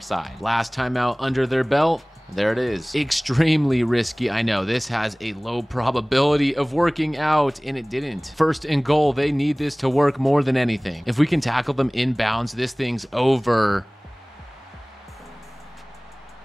side. Last time out under their belt, there it is. Extremely risky. I know this has a low probability of working out, and it didn't. First and goal, they need this to work more than anything. If we can tackle them inbounds, this thing's over.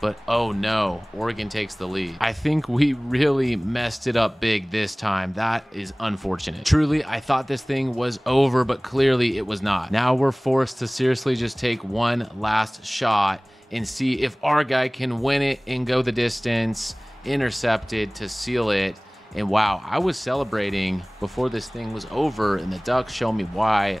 but oh no, Oregon takes the lead. I think we really messed it up big this time. That is unfortunate. Truly, I thought this thing was over, but clearly it was not. Now we're forced to seriously just take one last shot and see if our guy can win it and go the distance, intercepted to seal it. And wow, I was celebrating before this thing was over, and the Ducks show me why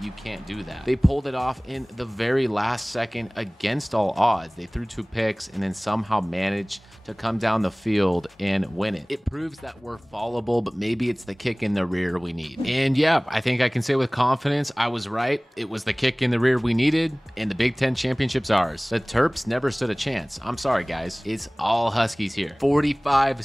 you can't do that. They pulled it off in the very last second against all odds. They threw two picks and then somehow managed to come down the field and win it. It proves that we're fallible, but maybe it's the kick in the rear we need. And yeah, I think I can say with confidence I was right. It was the kick in the rear we needed, and the Big Ten championship's ours. The Terps never stood a chance. I'm sorry, guys. It's all Huskies here. 45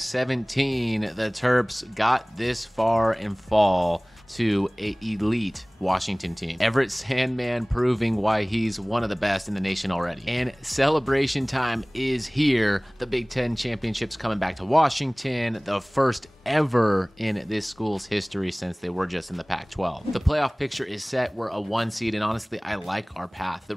17. The Terps got this far and fall to a elite Washington team. Everett Sandman proving why he's one of the best in the nation already. And celebration time is here. The Big Ten Championships coming back to Washington, the first ever in this school's history since they were just in the Pac 12. The playoff picture is set. We're a one seed, and honestly, I like our path. The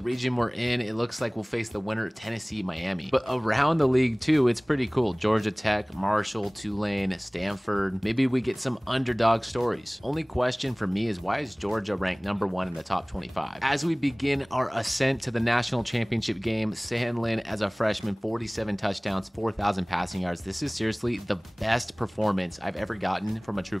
region we're in, it looks like we'll face the winner Tennessee, Miami. But around the league, too, it's pretty cool. Georgia Tech, Marshall, Tulane, Stanford. Maybe we get some underdog stories. Only question for me is why is Georgia ranked number one in the top 25? As we begin our ascent to the national championship game, Sandlin, as a freshman, 47 touchdowns, 4,000 passing yards. This is seriously the best performance I've ever gotten from a true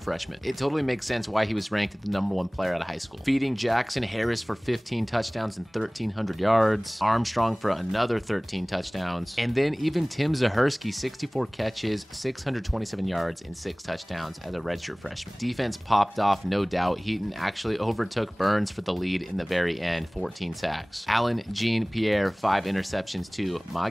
freshman. It totally makes sense why he was ranked the number one player out of high school. Feeding Jackson Harris for 15 touchdowns and 1,300 yards, Armstrong for another 13 touchdowns, and then even Tim Zahersky, 64 catches, 627 yards, and six touchdowns as a redshirt freshman. Defense popped off, no doubt. Heaton actually overtook Burns for the lead in the very end, 14 sacks. Allen Jean Pierre, five interceptions too, my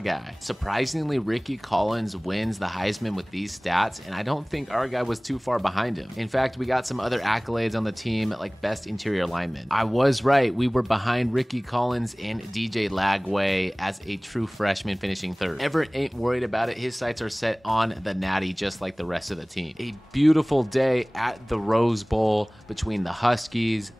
guy. Surprisingly, Ricky Collins wins the Heisman with these stats, and I don't think our guy was too far behind him. In fact, we got some other accolades on the team, like best interior lineman. I was right. We were behind Ricky Collins and DJ Lagway as a true freshman finishing third. Everett ain't worried about it. His sights are set on the natty just like the rest of the team. A beautiful day at the Rose Bowl between the Huskies,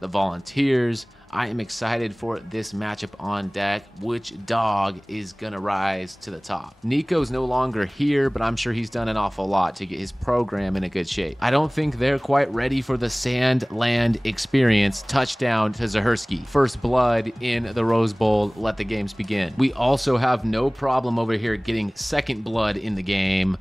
the Volunteers, I am excited for this matchup on deck. Which dog is going to rise to the top? Nico's no longer here, but I'm sure he's done an awful lot to get his program in a good shape. I don't think they're quite ready for the sand land experience. Touchdown to Zahersky. First blood in the Rose Bowl. Let the games begin. We also have no problem over here getting second blood in the game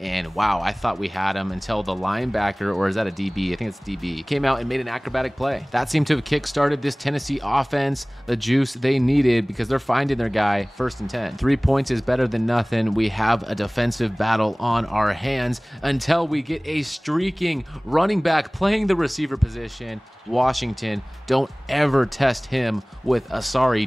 and wow, I thought we had him until the linebacker, or is that a DB? I think it's DB, came out and made an acrobatic play. That seemed to have kickstarted this Tennessee offense, the juice they needed because they're finding their guy first and 10. Three points is better than nothing. We have a defensive battle on our hands until we get a streaking running back playing the receiver position. Washington, don't ever test him with a sorry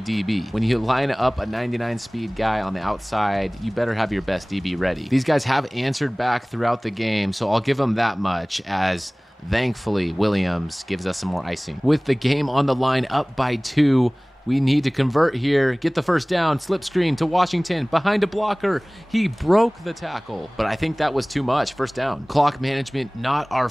DB. When you line up a 99 speed guy on the outside, you better have your best DB ready. These guys have answered back throughout the game, so I'll give them that much as thankfully Williams gives us some more icing. With the game on the line up by two, we need to convert here, get the first down, slip screen to Washington behind a blocker. He broke the tackle, but I think that was too much. First down. Clock management, not our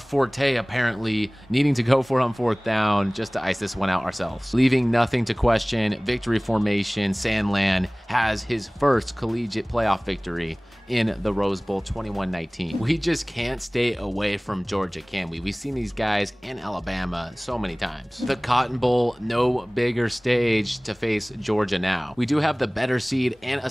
forte, apparently. Needing to go for on fourth down just to ice this one out ourselves. Leaving nothing to question. Victory formation. Sandland has his first collegiate playoff victory in the Rose Bowl 21-19. We just can't stay away from Georgia, can we? We've seen these guys in Alabama so many times. The Cotton Bowl, no bigger stage to face Georgia now. We do have the better seed and a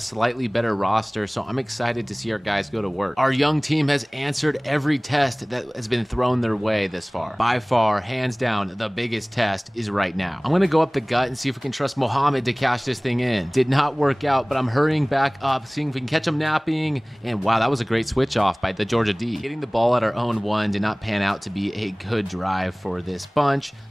slightly better roster, so I'm excited to see our guys go to work. Our young team has answered every test that has been thrown their way this far. By far, hands down, the biggest test is right now. I'm gonna go up the gut and see if we can trust Muhammad to cash this thing in. Did not work out, but I'm hurrying back up, seeing if we can catch him napping, and wow, that was a great switch off by the Georgia D. Getting the ball at our own one did not pan out to be a good drive for this bunch.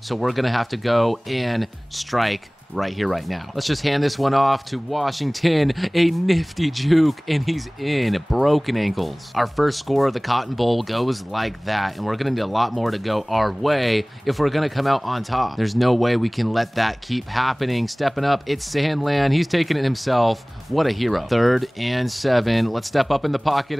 So we're going to have to go and strike right here, right now. Let's just hand this one off to Washington. A nifty juke, and he's in. Broken ankles. Our first score of the Cotton Bowl goes like that, and we're going to need a lot more to go our way if we're going to come out on top. There's no way we can let that keep happening. Stepping up, it's Sandland. He's taking it himself. What a hero. Third and seven. Let's step up in the pocket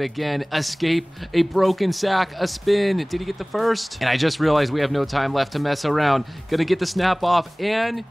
again. Escape, a broken sack, a spin. Did he get the first? And I just realized we have no time left to mess around. Gonna get the snap off, and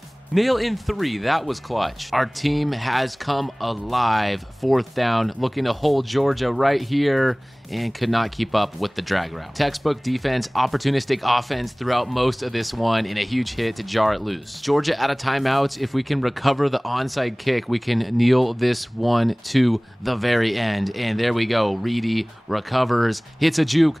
Nail in three. That was clutch. Our team has come alive. Fourth down, looking to hold Georgia right here and could not keep up with the drag route. Textbook defense, opportunistic offense throughout most of this one, and a huge hit to jar it loose. Georgia out of timeouts. If we can recover the onside kick, we can kneel this one to the very end. And there we go. Reedy recovers, hits a juke,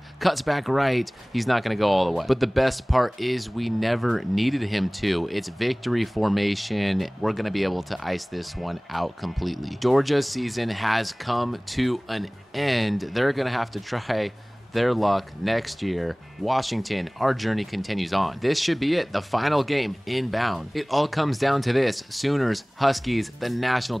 cuts back right. He's not going to go all the way. But the best part is we never needed him to. It's victory formation. We're going to be able to ice this one out completely. Georgia's season has come to an end. They're going to have to try their luck next year. Washington, our journey continues on. This should be it, the final game inbound. It all comes down to this Sooners, Huskies, the national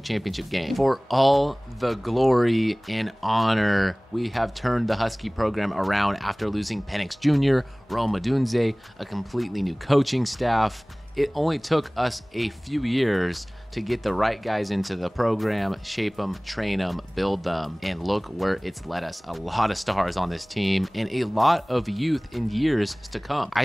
championship game. For all the glory and honor, we have turned the Husky program around after losing Penix Jr., Rome Odunze, a completely new coaching staff. It only took us a few years to get the right guys into the program, shape them, train them, build them, and look where it's led us. A lot of stars on this team and a lot of youth in years to come. I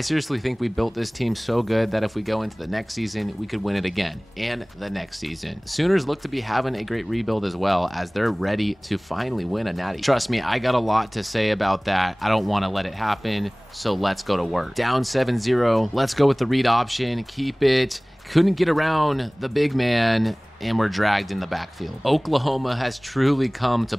seriously think we built this team so good that if we go into the next season, we could win it again and the next season. Sooners look to be having a great rebuild as well as they're ready to finally win a natty. Trust me, I got a lot to say about that. I don't want to let it happen. So let's go to work. Down 7 0. Let's go with the read option. Keep it couldn't get around the big man and were dragged in the backfield. Oklahoma has truly come to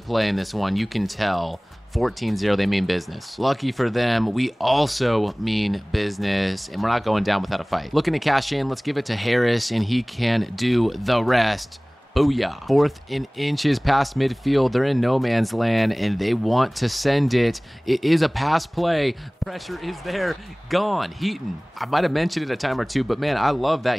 play in this one. You can tell. 14 0, they mean business. Lucky for them, we also mean business, and we're not going down without a fight. Looking to cash in, let's give it to Harris, and he can do the rest. Booyah. Fourth in inches past midfield. They're in no man's land and they want to send it. It is a pass play. Pressure is there. Gone. Heaton. I might have mentioned it a time or two, but man, I love that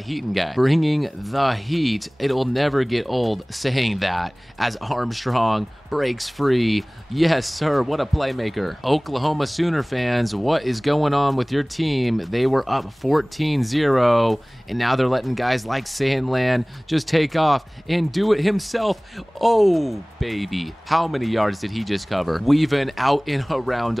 Heaton guy. Bringing the heat. It'll never get old saying that as Armstrong breaks free. Yes, sir. What a playmaker. Oklahoma Sooner fans, what is going on with your team? They were up 14 0, and now they're letting guys like Sandland just take off and do it himself. Oh, baby. How many yards did he just cover? Weaving out and around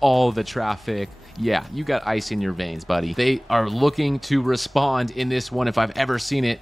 all the traffic. Yeah, you got ice in your veins, buddy. They are looking to respond in this one if I've ever seen it.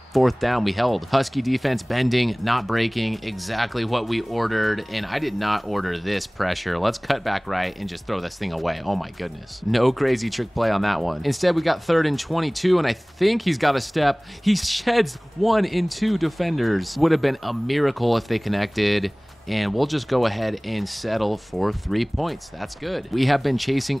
Fourth down, we held. Husky defense bending, not breaking, exactly what we ordered. And I did not order this pressure. Let's cut back right and just throw this thing away. Oh my goodness. No crazy trick play on that one. Instead, we got third and 22, and I think he's got a step. He sheds one in two defenders. Would have been a miracle if they connected and we'll just go ahead and settle for three points. That's good. We have been chasing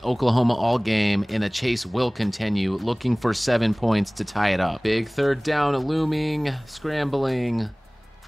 Oklahoma all game, and the chase will continue, looking for seven points to tie it up. Big third down looming, scrambling.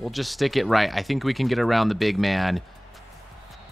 We'll just stick it right. I think we can get around the big man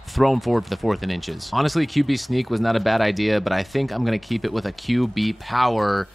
thrown forward for the fourth and inches. Honestly, QB sneak was not a bad idea, but I think I'm going to keep it with a QB power.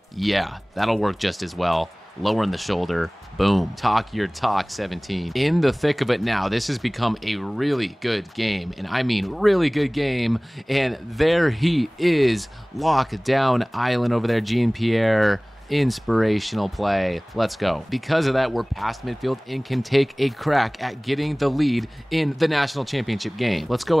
Yeah, that'll work just as well. Lowering the shoulder, Boom. Talk your talk 17. In the thick of it now, this has become a really good game. And I mean really good game. And there he is. Lockdown Island over there. Jean Pierre inspirational play. Let's go. Because of that, we're past midfield and can take a crack at getting the lead in the national championship game. Let's go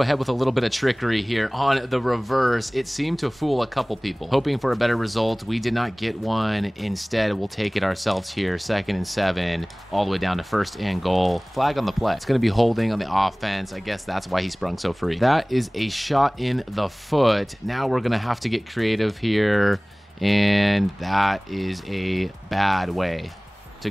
ahead with a little bit of trickery here on the reverse. It seemed to fool a couple people. Hoping for a better result, we did not get one. Instead, we'll take it ourselves here. Second and seven, all the way down to first and goal. Flag on the play. It's going to be holding on the offense. I guess that's why he sprung so free. That is a shot in the foot. Now we're going to have to get creative here and that is a bad way to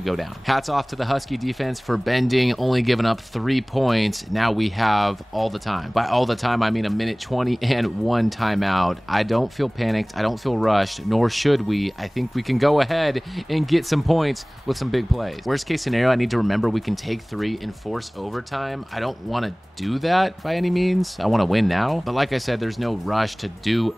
go down. Hats off to the Husky defense for bending, only giving up three points. Now we have all the time. By all the time, I mean a minute 20 and one timeout. I don't feel panicked. I don't feel rushed, nor should we. I think we can go ahead and get some points with some big plays. Worst case scenario, I need to remember we can take three and force overtime. I don't want to do that by any means. I want to win now. But like I said, there's no rush to do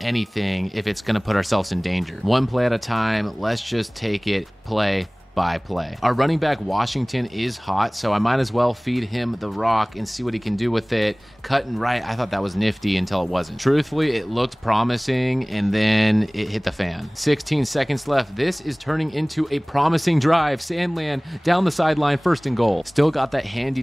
anything if it's going to put ourselves in danger. One play at a time. Let's just take it play by play. Our running back Washington is hot, so I might as well feed him the rock and see what he can do with it. Cut and right, I thought that was nifty until it wasn't. Truthfully, it looked promising and then it hit the fan. 16 seconds left. This is turning into a promising drive. Sandland down the sideline, first and goal. Still got that handy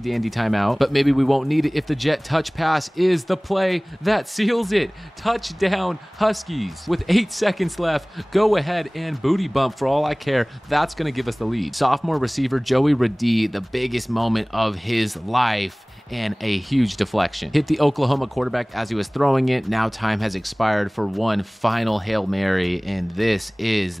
dandy timeout, but maybe we won't need it if the jet touch pass is the play that seals it. Touchdown Huskies. With eight seconds left, go ahead and booty bump for all I care. That's going to give us the lead. Sophomore receiver Joey Radee, the biggest moment of his life and a huge deflection. Hit the Oklahoma quarterback as he was throwing it. Now time has expired for one final Hail Mary, and this is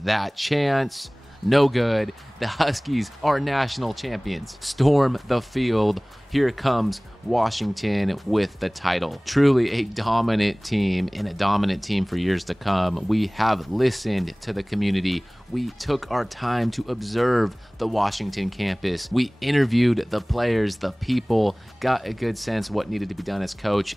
that chance. No good. The Huskies are national champions. Storm the field. Here comes Washington with the title. Truly a dominant team and a dominant team for years to come. We have listened to the community. We took our time to observe the Washington campus. We interviewed the players, the people, got a good sense what needed to be done as coach,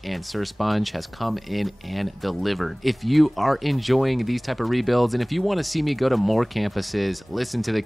and Sir Sponge has come in and delivered. If you are enjoying these type of rebuilds and if you want to see me go to more campuses, listen to the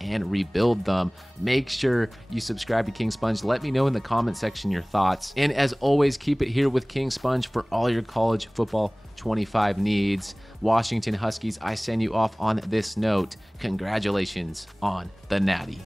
and rebuild them, make sure you subscribe to King Sponge. Let me know in the comment section your thoughts. And as always, keep it here with King Sponge for all your college football 25 needs. Washington Huskies, I send you off on this note. Congratulations on the Natty.